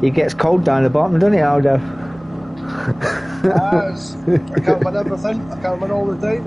He gets cold down the bottom, doesn't he, Aldo? It's- I can't win everything. I can't win all the time.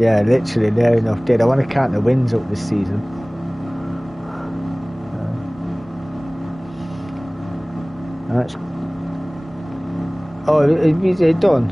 Yeah, literally, near enough did. I want to count the wins up this season. That's. Oh, it- is it done?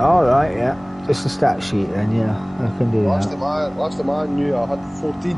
All right, yeah. Just a stat sheet then, yeah. I can do Last that. time I, last time I knew I had 14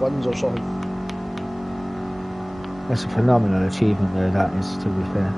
wins or something. That's a phenomenal achievement, though. That is, to be fair.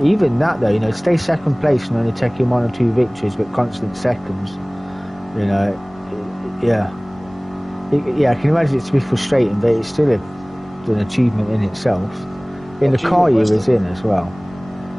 Even that, though, you know, stay second place and only taking one or two victories, but constant seconds. You know, yeah, yeah. I can imagine it to be frustrating, but it's still a, an achievement in itself. In the car you was in as well.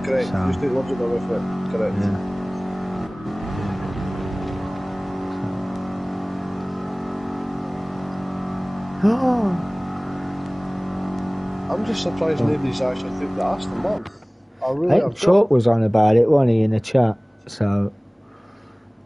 Correct. So- Just take words out my mouth, mate. Correct. Yeah. Oh, I'm just surprised oh. nobody's actually took the Aston Martin. I really I am. think Chalk was on about it, wasn't he, in the chat? So,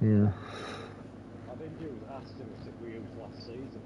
yeah. I think it was Aston that we used last season.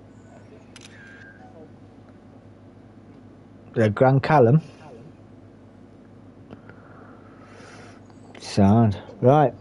The Grand Callum. Sound. Right.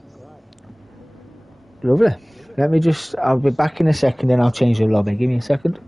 Lovely. Let me just, I'll be back in a second then I'll change the lobby. Give me a second.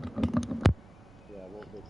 Yeah, we'll do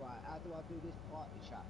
Right, how do I do this party chat?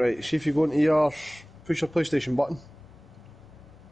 Right, see if you go into your push your PlayStation button.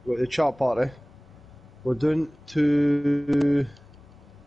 Go to the chat party. We're doing to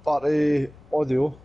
party audio.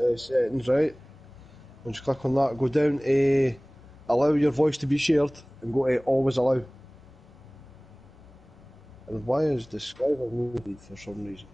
Uh, settings, right? And just click on that. Go down to allow your voice to be shared and go to always allow. And why is Discord muted for some reason?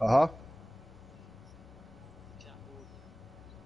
Uh huh.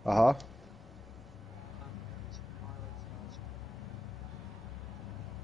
Uh huh.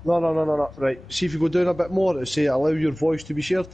No, no, no, no, no. Right. See if you go down a bit more, it'll say allow your voice to be shared.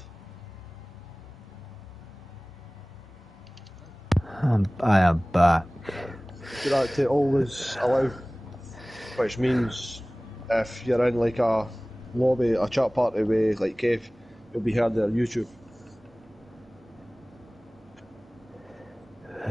I'm, I am back. Do that to always allow, which means if you're in like a lobby, a chat party with like Kev, you'll be heard there on YouTube.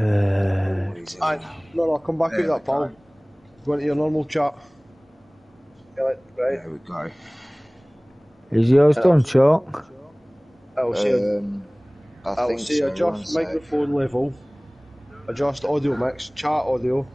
Uh, Aye. No, no, come back Yeah, out that pal. Go into your normal chat. Right, right. There we go. Is yours done, Chalk? I'll see. Um, I I'll see. so. adjust one sec. microphone level, adjust audio mix, chat audio.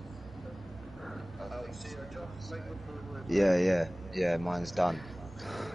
Yeah, yeah, yeah. Mine's done.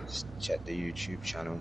Just check the YouTube channel.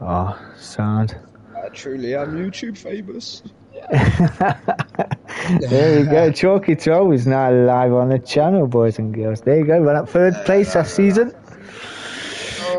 Oh, sound. I truly am YouTube famous. There you go. Chalky Troll is now live on the channel, boys and girls. There you go. Went up third place last season.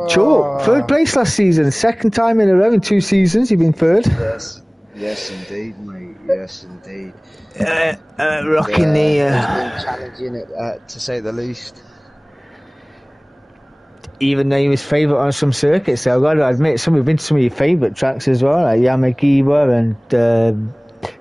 Chalk, third place last season. Second time in a row in two seasons. You've been third. Yes. Yes, indeed, mate. Yes, indeed. Uh, uh, rocking the. Yeah, Uh, it's been challenging, it, uh, to say the least. even though you was favourite on some circuits, so I've got to admit, some have been to some of your favourite tracks as well, like Yamagiwa and um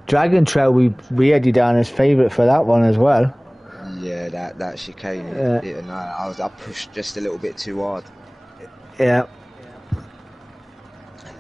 Dragon Trail. We we had you down as favourite for that one as well. Yeah, that that chicane. Yeah. It, it, no, I was I pushed just a little bit too hard. Yeah.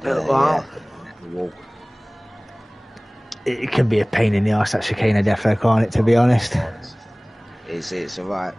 Uh, wow. yeah. Walk. It, it can be a pain in the arse that chicane of Defo, can't it? To be honest. It's it's a right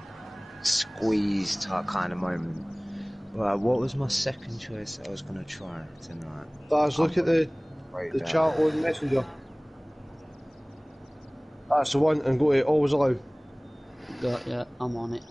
squeeze type kind of moment. Right, what was my second choice I was gonna try tonight? Daz, look at the, Right the down. chat on Messenger. That's the one, and go to always allow. Got yeah, I'm on it.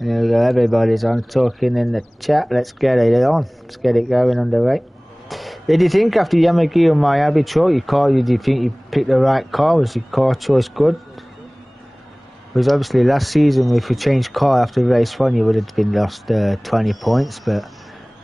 There we go, everybody's on talking in the chat. Let's get it on. Let's get it going underway. Did you think after Yamagiwa Miyabi Chalk, your car, did you think you picked the right car? Was your car choice good? Because obviously last season, if you changed car after race one, you would have been lost uh, 20 points. But,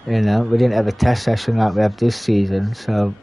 you know, we didn't have a test session like we have this season. So,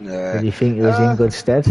Yeah. did you think it was Uh, in good stead?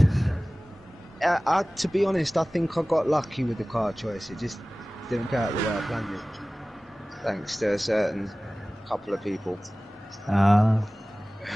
I, I, to be honest, I think I got lucky with the car choice. It just didn't go out the way I planned it. Thanks to a certain couple of people Ah.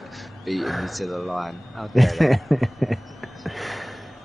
beating me to the line. How dare they?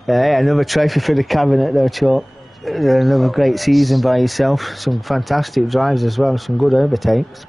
Yeah, another trophy for the cabinet though, Chalk. Another great season by yourself. Some fantastic drives as well. Some good overtakes.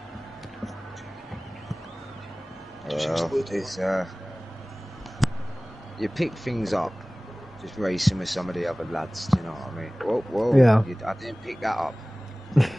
well, it's, uh, you pick things up, just racing with some of the other lads. Do you know what I mean? Whoa, whoa! Yeah. You, I didn't pick that up.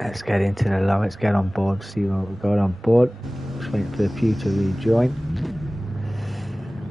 Let's get into the low. Let's get on board. See what we've got on board. Just waiting for the few to rejoin.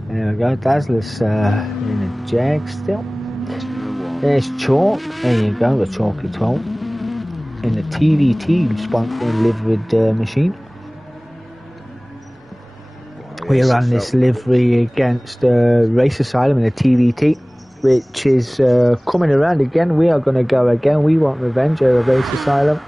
There we go. Dazzler's uh, in a jag still. Do you know what? There's Chalk. There you go. The Chalky 12. In the TVT sponsoring livered uh, machine. We ran this livery against uh, Race Asylum in the TVT, which is uh, coming around again. We are going to go again. We want revenge over Race Asylum.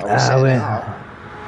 Uh,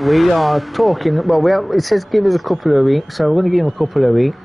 we- are talking. Well, we are, it says give us a couple of weeks, so we're going to give them a couple of weeks.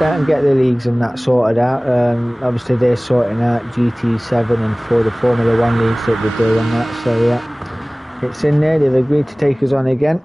And get the leagues and that sorted out. Um, obviously, they're sorting out GT7 and for the Formula One leagues that we do and that. So yeah, it's in there. They've agreed to take us on again.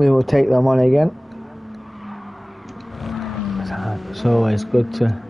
We will take them on again. So It's always good to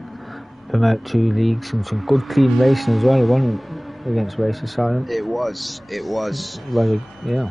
promote two leagues and some good clean racing as well. One against Race Asylum. It was. It was. Well, yeah.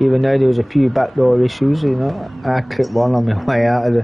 Even though there was a few backdoor issues, you know, I clipped one on my way out of the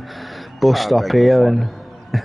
bus Oh, stop here, your and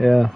yeah,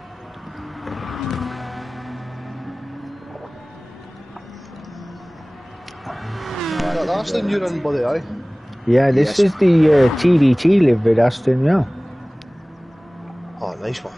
That, that's the new run, buddy, aye? Yeah. This Yes. is the uh, TVT live with Aston, yeah. Oh, nice one.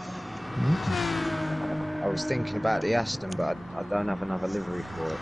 I was thinking about the Aston, but I, I don't have another livery for it.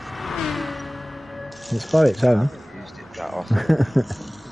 It's its own. Used it that often.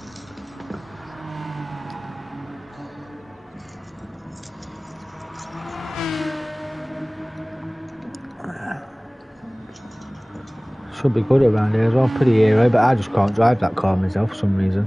Should be good around here as well. Pretty hero, but I just can't drive that car myself for some reason.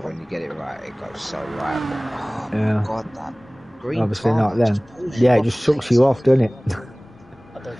when you get it right, it goes so right. Oh, Yeah. God, that green Obviously car not then. just Yeah, it just sucks you off, doesn't it?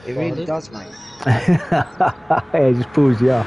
It really does, mate. yeah, it just pulls you off.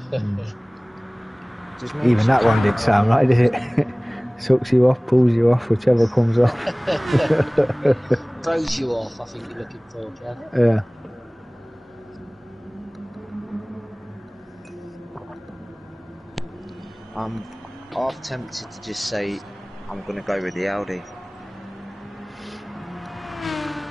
Just Even that one didn't sound right, did it? Sucks you off, pulls you off, whichever comes off. Throws you off, I think you're looking for, Jeff. Yeah. I'm half tempted to just say I'm going to go with the Audi.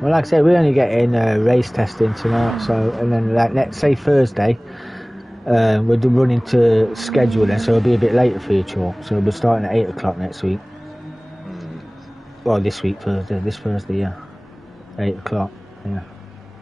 Well, like I said, we only get in uh, race testing tonight, so and then like let's say Thursday, um, we're running to scheduling, so it'll be a bit later for you, Chalk. So we'll be starting at eight o'clock next week. Well, this week Thursday, this Thursday, yeah, eight o'clock. Yeah.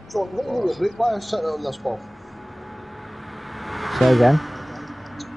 So, what are your brake bias sitting on this, Bob? So again,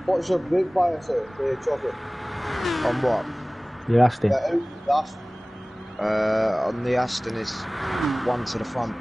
What's your brake bias at, uh, chocolate? On what? you're asking. Yeah, out, that's Uh, on the Aston is one to the front.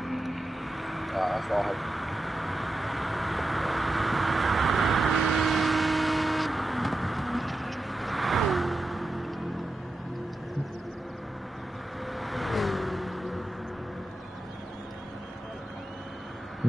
Ah, that's what I had.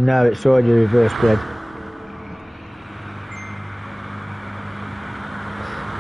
No, it's already reverse grid.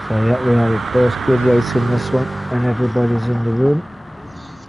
So yeah, we have reverse grid racing this one, and everybody's in the room.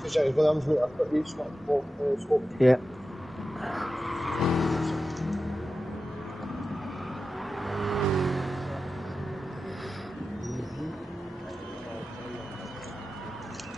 Yeah, I'm with I've got these swapped, well, swapped. Yeah.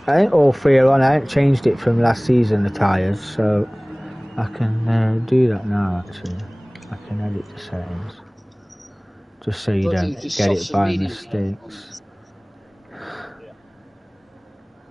I think all three are on. I haven't changed it from last season, the tyres, so I can uh, do that now actually. I can edit the settings. Just so you Thought don't you get it by medium. mistakes.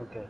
Okay.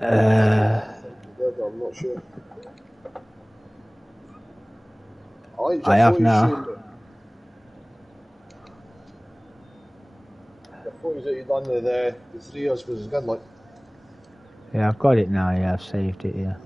Uh, I'm not sure. I, I have now. showing The the photos that you done with the, the three us was good, like. yeah, I've got it now. Yeah, I've saved it. Yeah.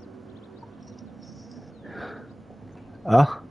Oh.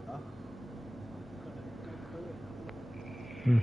Hmm.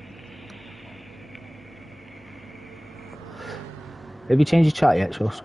Have you changed your chat yet, Trust?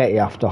Get you after.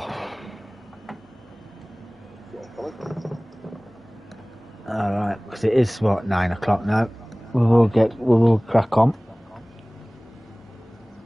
Alright, because it is what nine o'clock now. We will get we will crack on.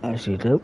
As you do.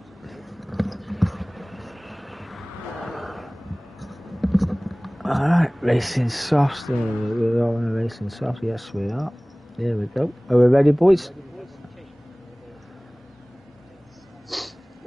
Alright, racing soft. We're all a racing soft. Yes, we are. There we go. Are we ready, boys?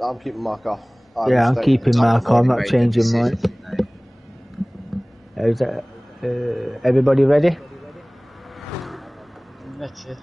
I'm keeping my car. Yeah, I'm keeping my car. I'm not changing mine. decision. Is that, uh, everybody ready? Betcha.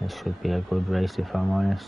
This should be a good race if I'm honest.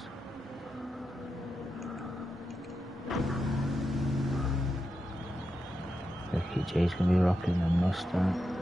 Ricky J's gonna be rocking the Mustang.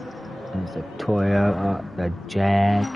There's the Toyota, the Jag,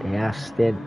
the Aston,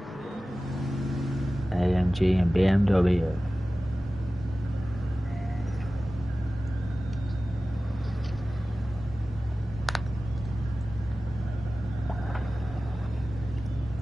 AMG and BMW.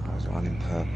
I was one in purple.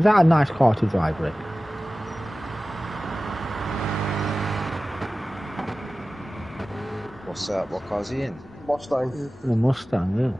Is that a nice car to drive, Rick? What's that? What car's he in? Mustang. The Mustang, yeah.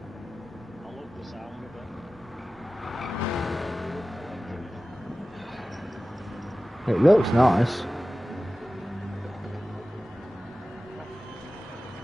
The sound it. It looks nice.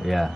Yeah.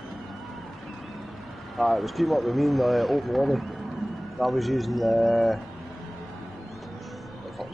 Uh, it was keeping up with me in the open water. I was using the. What the fuck was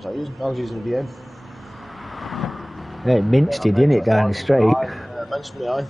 I using? I was using the BM. Yeah, It minced it, didn't it, down the straight? Aye, uh, minced me, aye.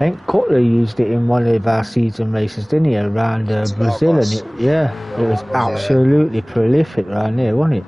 I think Cutler used it in one of our season races, didn't he, around uh, Brazil? And it, yeah, it was absolutely prolific around there, wasn't it?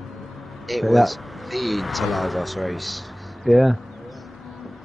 It But was the Interlagos race. Yeah.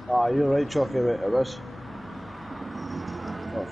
Ah, you're right, Chucky, mate, it was.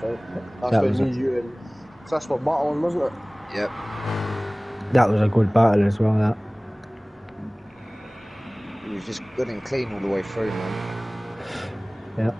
That's right. That's That was me, it. you, and Chris were battling, wasn't it? Yep. That was a good battle as well, that. was just good and clean all the way through, man. Yeah.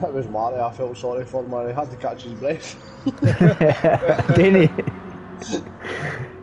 That was Murray, I felt sorry for Murray. Had to catch his breath. Didn't he?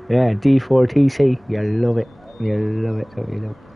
yeah, D4TC. You love it. You love it, don't you know? What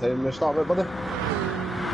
time we start with, buddy?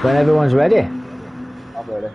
When everyone's ready. I'm ready.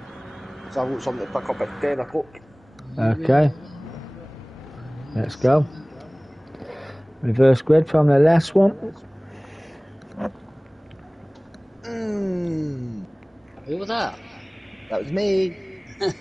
So I've got something to pick up at 10 o'clock. Okay. Let's go. Reverse grid from the last one. Mm, Who was that? that was me.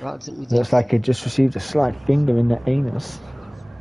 Right, didn't Looks like it just received a slight finger in the anus.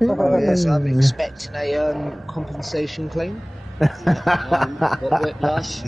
Oh yes, I'm expecting a um, compensation claim. What whiplash?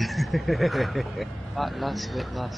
Backlash, whiplash.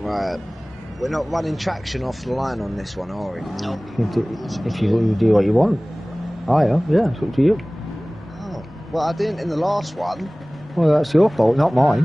Right. We're not running traction off the line on this one, are we? No. If you, you do what you want. I am, yeah, it's up to you. Oh. Well, I didn't in the last one. Well, that's your fault, not mine.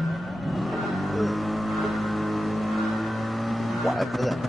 Whatever then.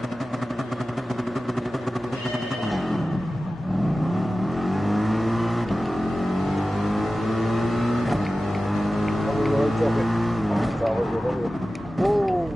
Oh,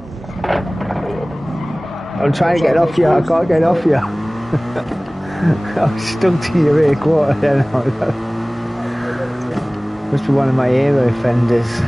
I'm trying to get off you, I can't get off you. I'm stuck to your rear quarter then. Must be one of my aero fenders. It's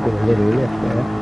got a little lift there.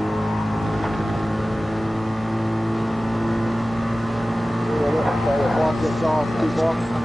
Off, keep.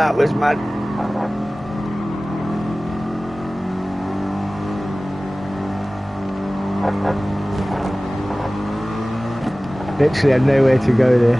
That was mad. Literally had nowhere to go there.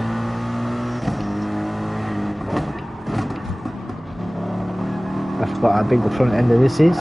I forgot how big the front end of this is.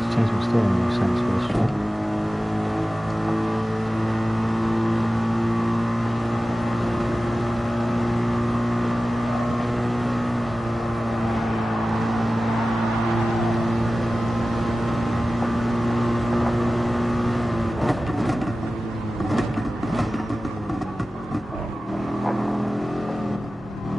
Let's change my steering wheel sense for this one.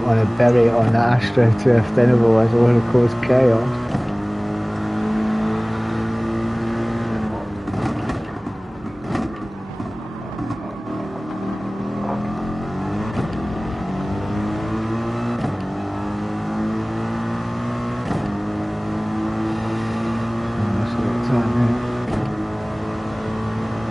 To bury it on that astroturf then otherwise I would have caused chaos.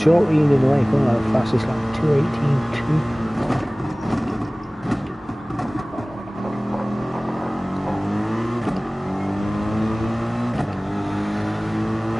Short in the way, going like fastest like 218.2.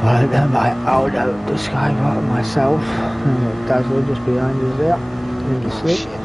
Right then, I out out the sky part myself. And Dazzler just behind us there. In the Oh, shit.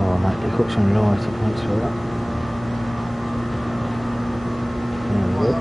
Oh, mate, they got some loyalty points for that. There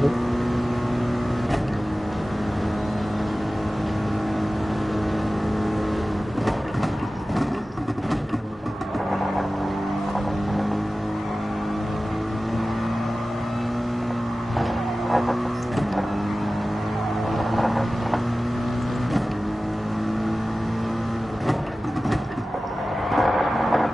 we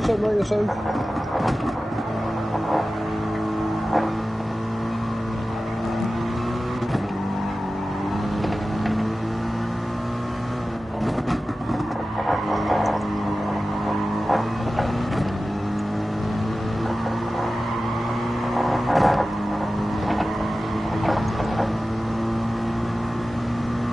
You're sound, right, you're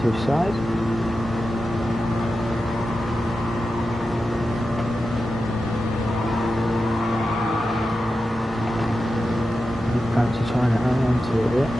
positive side. Fancy trying to hang on to it a bit.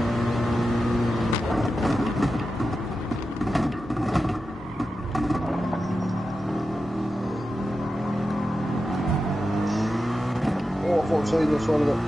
Oh, I thought I'd this one of it.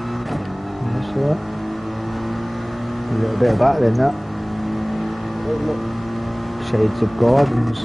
That's alright. A little bit of battling that. Shades of Gardens.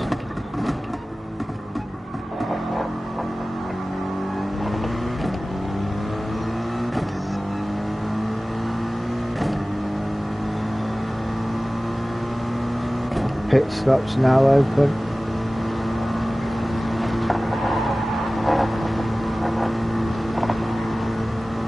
Pit stops now open.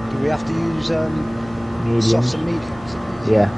Do we have to use um, softs and mediums? Yeah.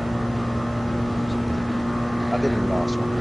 I did in the last one.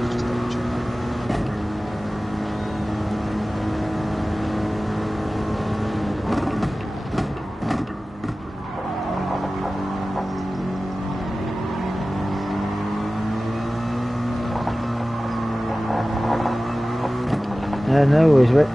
No worries, Rick.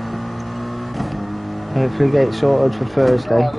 Hopefully get it sorted for Thursday. It,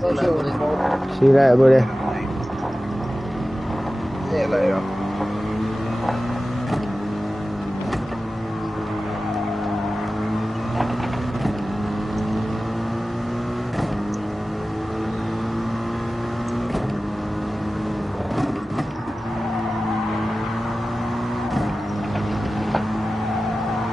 buddy. See you later, buddy. See you later.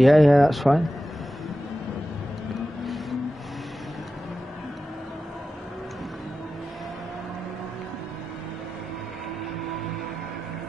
Yeah, yeah, that's fine.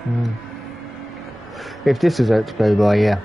Hmm. If this is out to go by, yeah.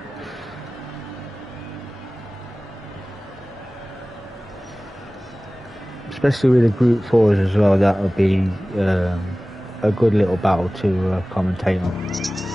Especially with the group fours as well, that would be um, a good little battle to uh, commentate on.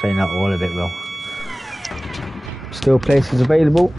Saying not all of it though. Still places available.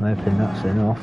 I'm hoping that's enough.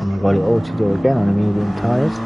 And we've got it all to do again on the medium tyres.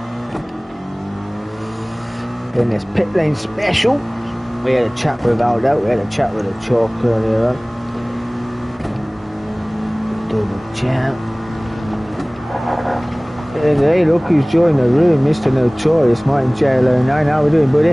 Then there's pit lane special. We had a chat with Aldo, we had a chat with a chalk earlier on. Double. And hey, look who's joined the room, Mr. Notorious, Martin JL09. How we doing, buddy?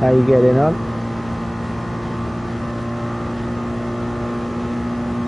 How you getting on?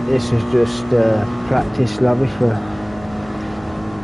This is just uh, practice lobby for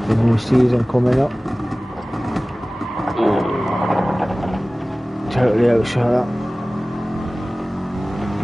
the new season coming up. Totally outshot that.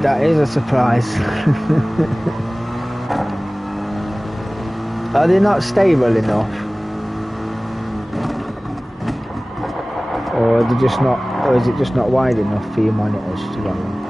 That is a surprise. Are they not stable enough? Or are they just not or is it just not wide enough for your monitors to go on?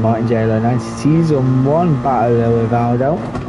Martin J. 90 season one battle with Aldo.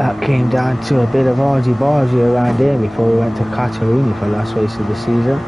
That came down to a bit of argy bargy around here before we went to Catalunya for the last race of the season.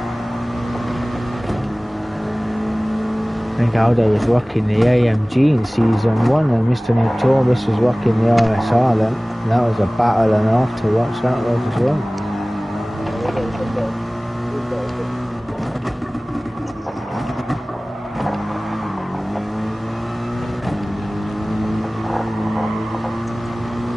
I think Aldo was rocking the AMG in season one and Mr. Notorious was rocking the RSR then. And that was a battle and a half to watch that was as well.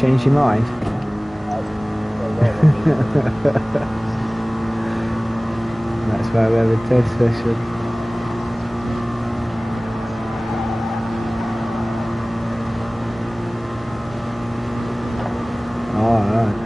You changed your mind? That's why we have a test session. Alright.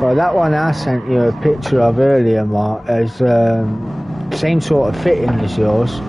Well, that one I sent you a picture of earlier, Mark, is um, same sort of fitting as yours.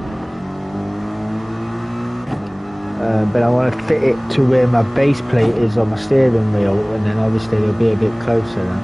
Uh, but I want to fit it to where my base plate is on my steering wheel, and then obviously it'll be a bit closer then.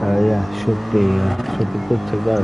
So yeah, should be uh, should be good to go.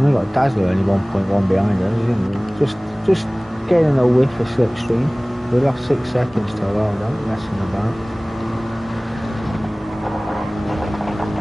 We got Dazzler only 1.1 behind us? Just just getting a whiff of slipstream. We lost six seconds to well done, messing about.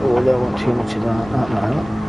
Oh, they want too much of that, that now.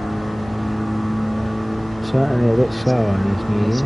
Certainly a bit slow on these mediums.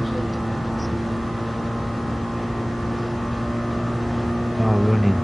Oh, running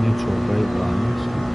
neutral brake lines.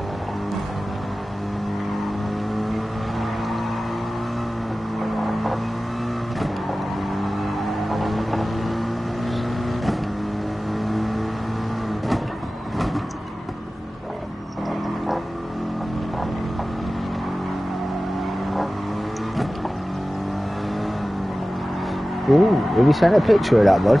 Ooh, have you sent a picture of that, bud?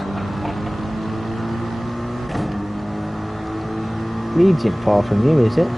Leeds isn't far from you, is it?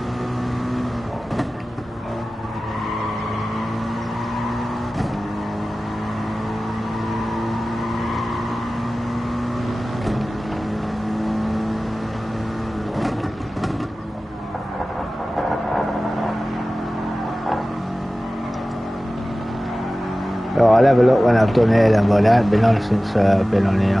Oh, I'll have a look when I've done here then, but I haven't been on since uh, I've been on here.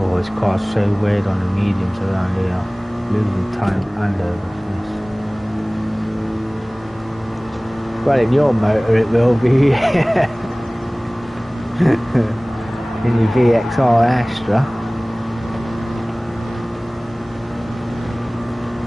Oh, this car's so weird on the mediums around here. Losing time and overfitness. Well, in your motor it will be. in your VXR Astra.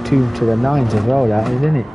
Tuned to the nines as well, that is, isn't it?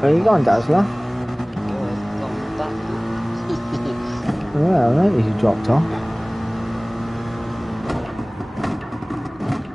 Where are you going, Dazzler? well, I'm back now. Well, I noticed you dropped off.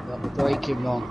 Got the braking wrong.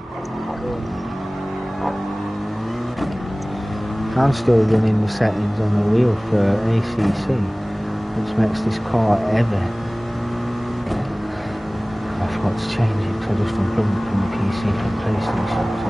I'm still running the settings on the wheel for ACC, which makes this car heavy. I forgot to change it because I just unplugged it from the PC from PlayStation. So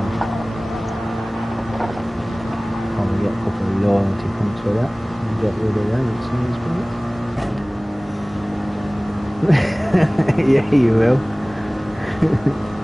probably get a couple of loyalty points for that and get rid of them at some point. yeah, you will.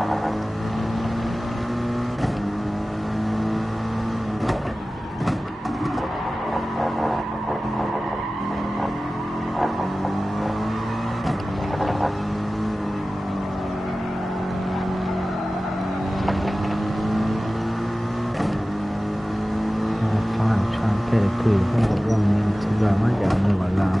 I'm fine, trying to get a clue. I've got one minute to go. I might get another lap.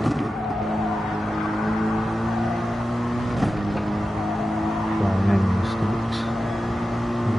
Well, many mistakes.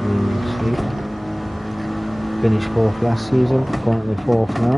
We'll see. Finished fourth last season, currently fourth now.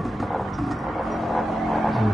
Um,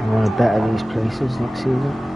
I want to better these places next season.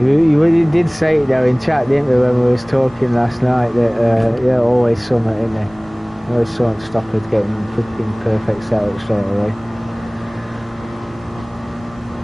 You, you, did say it though in chat, didn't we, when we was talking last night that uh, yeah, always something in there. Always something to stop us getting freaking perfect setup straight away.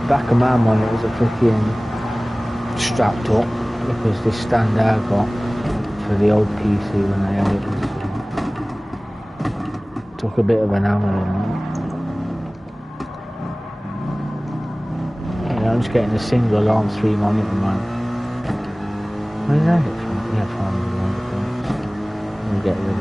Back of my monitor was a freaking strapped up because this stand I got for the old PC when I had it took a bit of an hammer in that. I'm just getting a single alarm three monitor man. Where did I get from? Yeah, from. We'll get rid of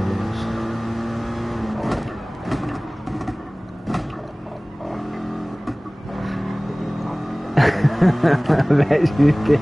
these. I bet you did.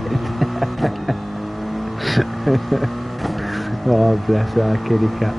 oh, bless our kitty cat.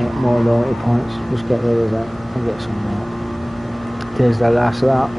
Get more loyalty points, just get rid of that and get some more. There's the last lap.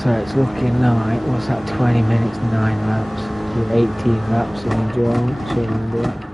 So it's looking like, what's that, 20 minutes, 9 laps. So 18 laps in endurance, so you do it.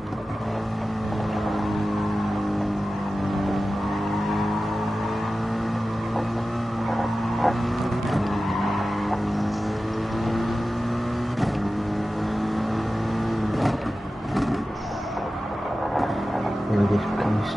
Or I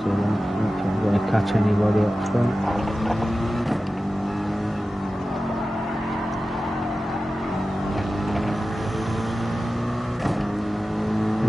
don't going to catch anybody up front.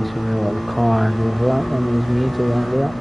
This is car handles right, and there's me to round it up.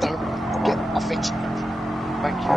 Don't get off it. Thank you.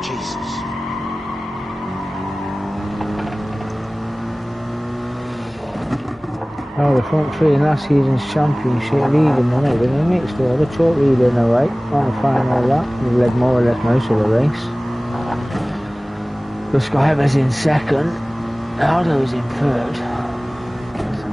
Jesus. Oh, the front three in last season's championship leading the night with a mixed order. Chalk leader in the right on the final lap. He led more or less most of the race. The Skyver's in second. Aldo's in third. So,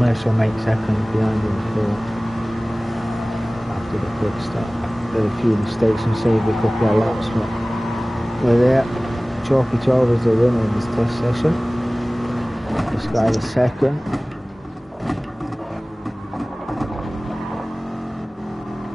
Mercer make second behind him fourth. After the quick. Did a few mistakes and saved a couple of laps, but we're there. Chalky 12 is the winner in this test session. This guy is second.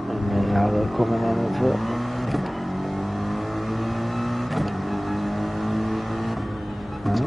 And then now they're coming in with it.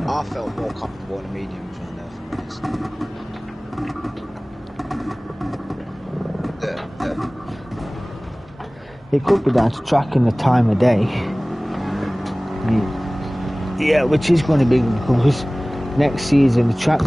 Oh, I felt more comfortable in the mediums around there. for this. Yeah, yeah. It could be down to tracking the time of day. Yeah, Yeah, which is going to be because next season the track.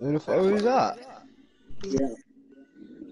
Who the fuck was that? Yeah.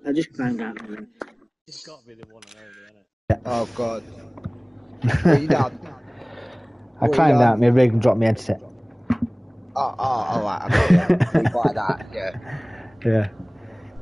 I just climbed out. It's got to be the one and only, isn't it? Oh god. You? I climbed out done? my rig and dropped my headset. Oh, oh, alright, I got you. You buy that, yeah. Yeah.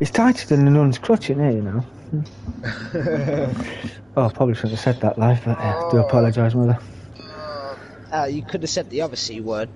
It's tighter than the nun's crutch in here, you know. Oh, I probably shouldn't have said that live, but yeah, do apologise, mother. Uh, you could have said the other C word.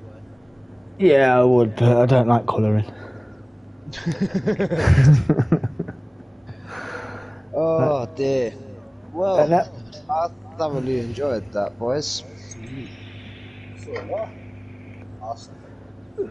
Yeah, I would, but I don't like colouring. Oh dear. Well, that- I thoroughly enjoyed that, boys.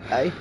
Hey?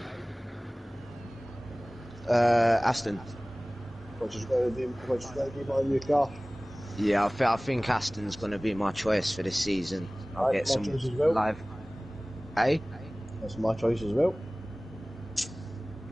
Uh, Aston. Which is going to be, which is going to be my new car. Yeah, I, th- I think Aston's going to be my choice for this season. I'll Right, get my some choice as well. live. Hey? That's my choice as well.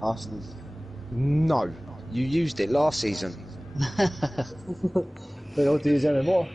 Aston. No. You used it last season. They don't use it anymore.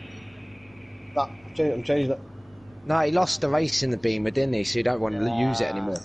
Nah, I'm changing, it. No, he lost the race in the Beamer, didn't he? So you don't want to use it anymore.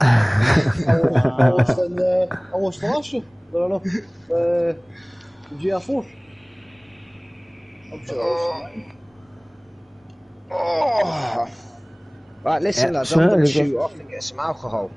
I lost in, uh, I lost last year. I don't know. Uh, GR4. I'm sure I lost. Oh. Right, listen, Yeah, lads, I'm going to shoot off and get some alcohol.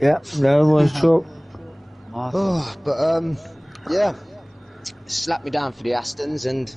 Yeah, no one's truck. Oh, but um, yeah, slap me down for the Astons, and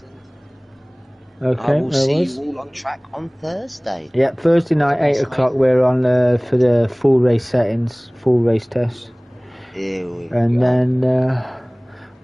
I Okay, will see worries. you all on track on Thursday. Yeah, Thursday night, 8 o'clock, we're on uh, for the full race settings, full race test. And go. then uh,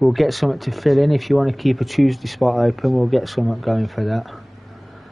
we'll get something to fill in. If you want to keep a Tuesday spot open, we'll get something going for that.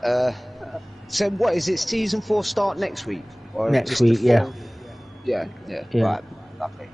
Uh, so what is it? Season four start next week? Or Next week, yeah. Yeah, yeah, Yeah. Right, lovely.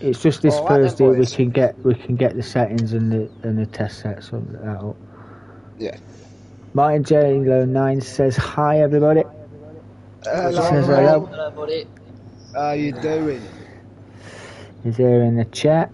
It's just this right Thursday we can get we can get the settings and the and the test sets that up. Yeah. Martin J Low Nine says hi everybody. Hello, Says hello. Hello, buddy. How are you doing? He's there in the chat.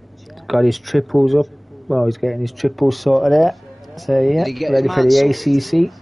Got his triples up. Well, he's getting his triples sorted out. So yeah, Did ready for the ACC.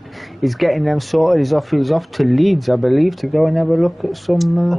He's getting them sorted. He's off. He's off to Leeds, I believe, to go and have a look at some. Uh,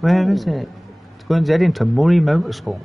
where is it? He's going to head into Murray Motorsport.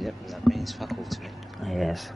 Yep, that means fuck all to me. Yes.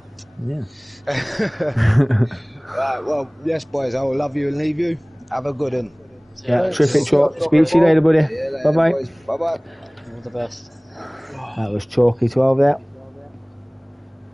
Yeah. Right, well, yes, boys, I will love you and leave you. Have a good one. Yeah. Terrific talk. Speak to you later, buddy. See Bye bye. Bye-bye. All the best. That was Chalky 12 there.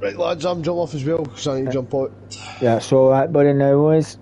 Right, lads, I'm jumping off as well because I need to jump out. Yeah, it's alright, buddy. No worries.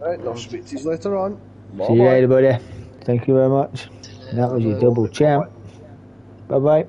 Right, I'll speak to you later on. See you later, buddy. Thank you very much. And that was your double champ. Bye bye.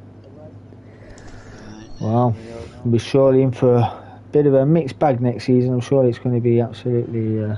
Wow. We'll be surely in for a bit of a mixed bag next season. I'm sure it's going to be absolutely uh,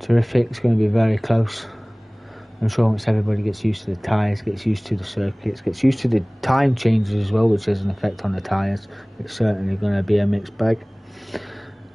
terrific. It's going to be very close. I'm sure once everybody gets used to the tyres, gets used to the circuits, gets used to the time changes as well, which has an effect on the tyres, it's certainly going to be a mixed bag.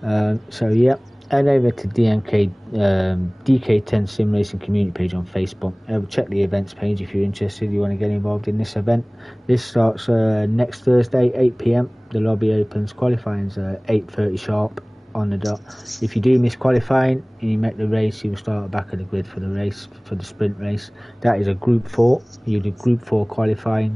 Um, so, yeah, head over to DMK um, DK10 Sim Racing community page on Facebook. Uh, check the events page if you're interested. You want to get involved in this event. This starts uh, next Thursday, 8 p.m. The lobby opens. Qualifying's uh, 8:30 sharp on the dot. If you do miss qualifying and you make the race, you will start back at the grid for the race for the sprint race. That is a Group Four. You do Group Four qualifying,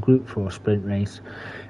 Group Four sprint race,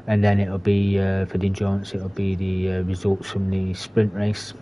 and then it'll be uh, for the endurance. It'll be the uh, results from the sprint race.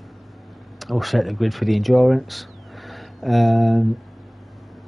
I'll set the grid for the endurance. Um,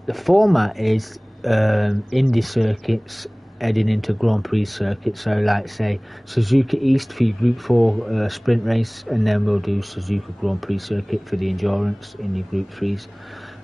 the format is um, Indy circuits heading into Grand Prix circuit. So, like say Suzuka East for Group Four uh, sprint race, and then we'll do Suzuka Grand Prix circuit for the endurance in your Group Threes.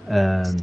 Um,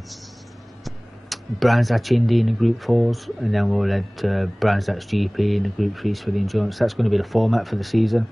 Brands Indy in the Group Fours, and then we'll head to Brands GP in the Group Threes for the endurance. That's going to be the format for the season.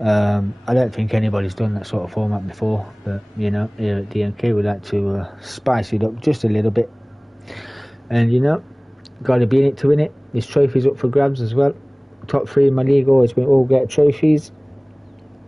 Um, I don't think anybody's done that sort of format before, but you know, here at DMK we like to uh, spice it up just a little bit. And you know, got to be in it to win it. There's trophies up for grabs as well. Top three in my league always we all get trophies.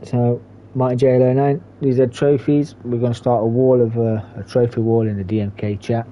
So Martin JL09, these are trophies. We're going to start a wall of uh, a trophy wall in the DMK chat,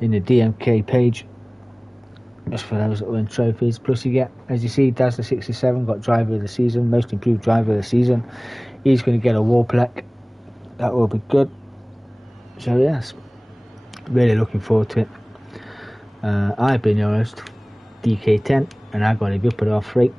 in the DMK page. Just for those that win trophies. Plus, you get, as you see, Dazzler 67 got driver of the season, most improved driver of the season. He's going to get a wall plaque. That will be good. So, yes, really looking forward to it. Uh, I've been your host, DK10, and I've got be up at half three.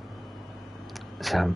So,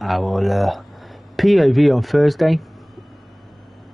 I will uh, POV on Thursday.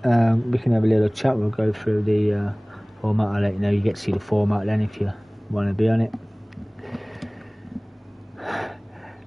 Um, we can have a little chat. We'll go through the uh, format. I'll let you know. You get to see the format then if you want to be on it.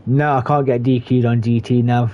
No, I can't get DQ'd on GT now.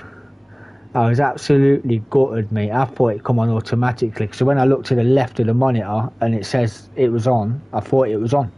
I was absolutely gutted, mate. I thought it come on automatically. So when I looked to the left of the monitor and it says it was on, I thought it was on.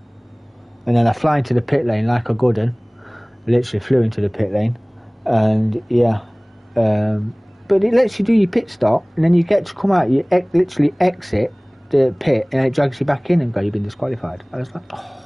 And then I fly into the pit lane like a good. Literally flew into the pit lane. And yeah. Um, but it lets you do your pit stop and then you get to come out, you ex- literally exit the pit and it drags you back in and go, you've been disqualified. I was like, oh.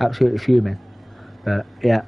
Absolutely fuming. But yeah,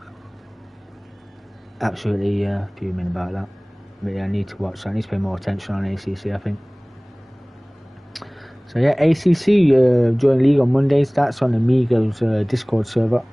absolutely uh, fuming about that. But yeah, I need to watch that. I need to pay more attention on ACC, I think. So yeah, ACC uh, join league on Mondays. That's on Amigos uh, Discord server.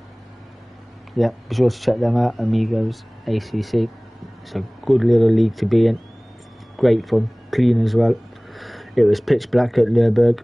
Yeah, be sure to check them out. Amigos ACC. It's a good little league to be in. Great fun, clean as well. It was pitch black at Nürburg,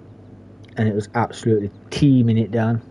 and it was absolutely teeming it down.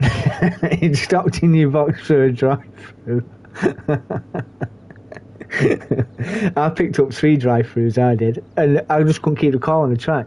it stopped in your box for a drive through. I picked up three drive throughs, I did, and I just couldn't keep the car on the track.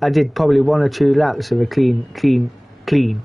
I did probably one or two laps of a clean, clean, clean,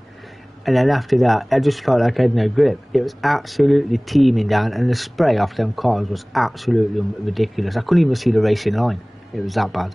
and then after that, I just felt like I had no grip. It was absolutely teeming down, and the spray off them cars was absolutely ridiculous. I couldn't even see the racing line. It was that bad.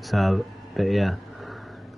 So, but yeah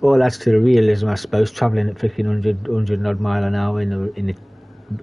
all adds to the realism, I suppose. Travelling at freaking 100, 100 odd mile an hour in the in the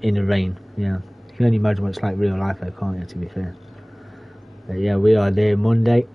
in the rain. Yeah, you can only imagine what it's like real life, though, can't you? To be fair. But yeah, we are there Monday.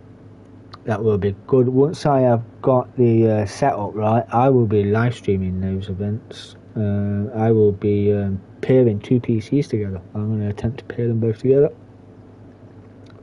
That will be good. Once I have got the uh, setup right, I will be live streaming those events. Uh, I will be um, pairing two PCs together. I'm going to attempt to pair them both together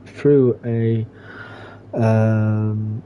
through a um,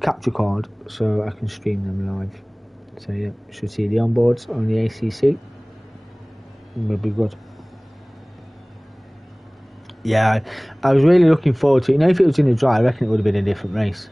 capture card so I can stream them live. So yeah, should see the onboards on the ACC. Will be good. Yeah, I, was really looking forward to it. You know, if it was in the dry, I reckon it would have been a different race.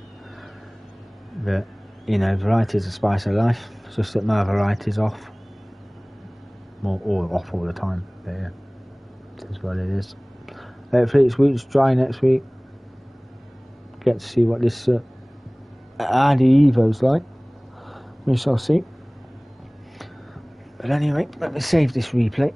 But you know, variety's a spice of life. It's just that my variety's off. More or off all the time. But yeah, is what it is. Hopefully it's week's dry next week. Get to see what this uh, Audi Evo's like. We shall see. But anyway, let me save this replay.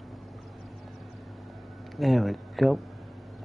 There we go.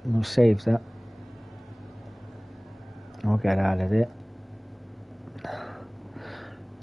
We'll save that. I'll get out of it.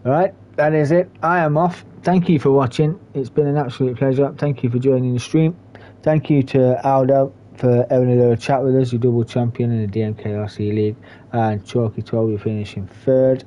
Alright, that is it. I am off. Thank you for watching. It's been an absolute pleasure. Thank you for joining the stream. Thank you to Aldo for having a little chat with us, your double champion in the DMKRC League, and Chalky Toby finishing third.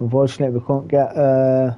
Unfortunately, we couldn't get uh,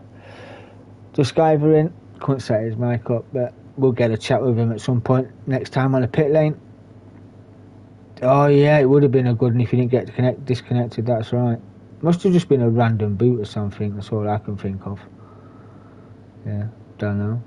the Skyver in. Couldn't set his mic up, but we'll get a chat with him at some point next time on the pit lane. Oh yeah, it would have been a good one if you didn't get connect disconnected. That's right. Must have just been a random boot or something. That's all I can think of. Yeah, don't know.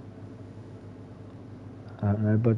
I don't know, but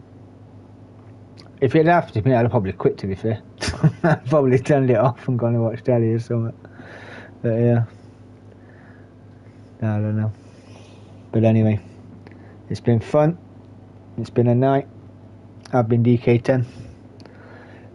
if it had happened to me, I'd have probably quit. To be fair, I'd probably turned it off and gone to watch telly or something. But yeah, I don't know. But anyway, it's been fun. It's been a night. I've been DK10.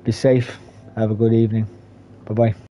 Be safe. Have a good evening. Bye bye.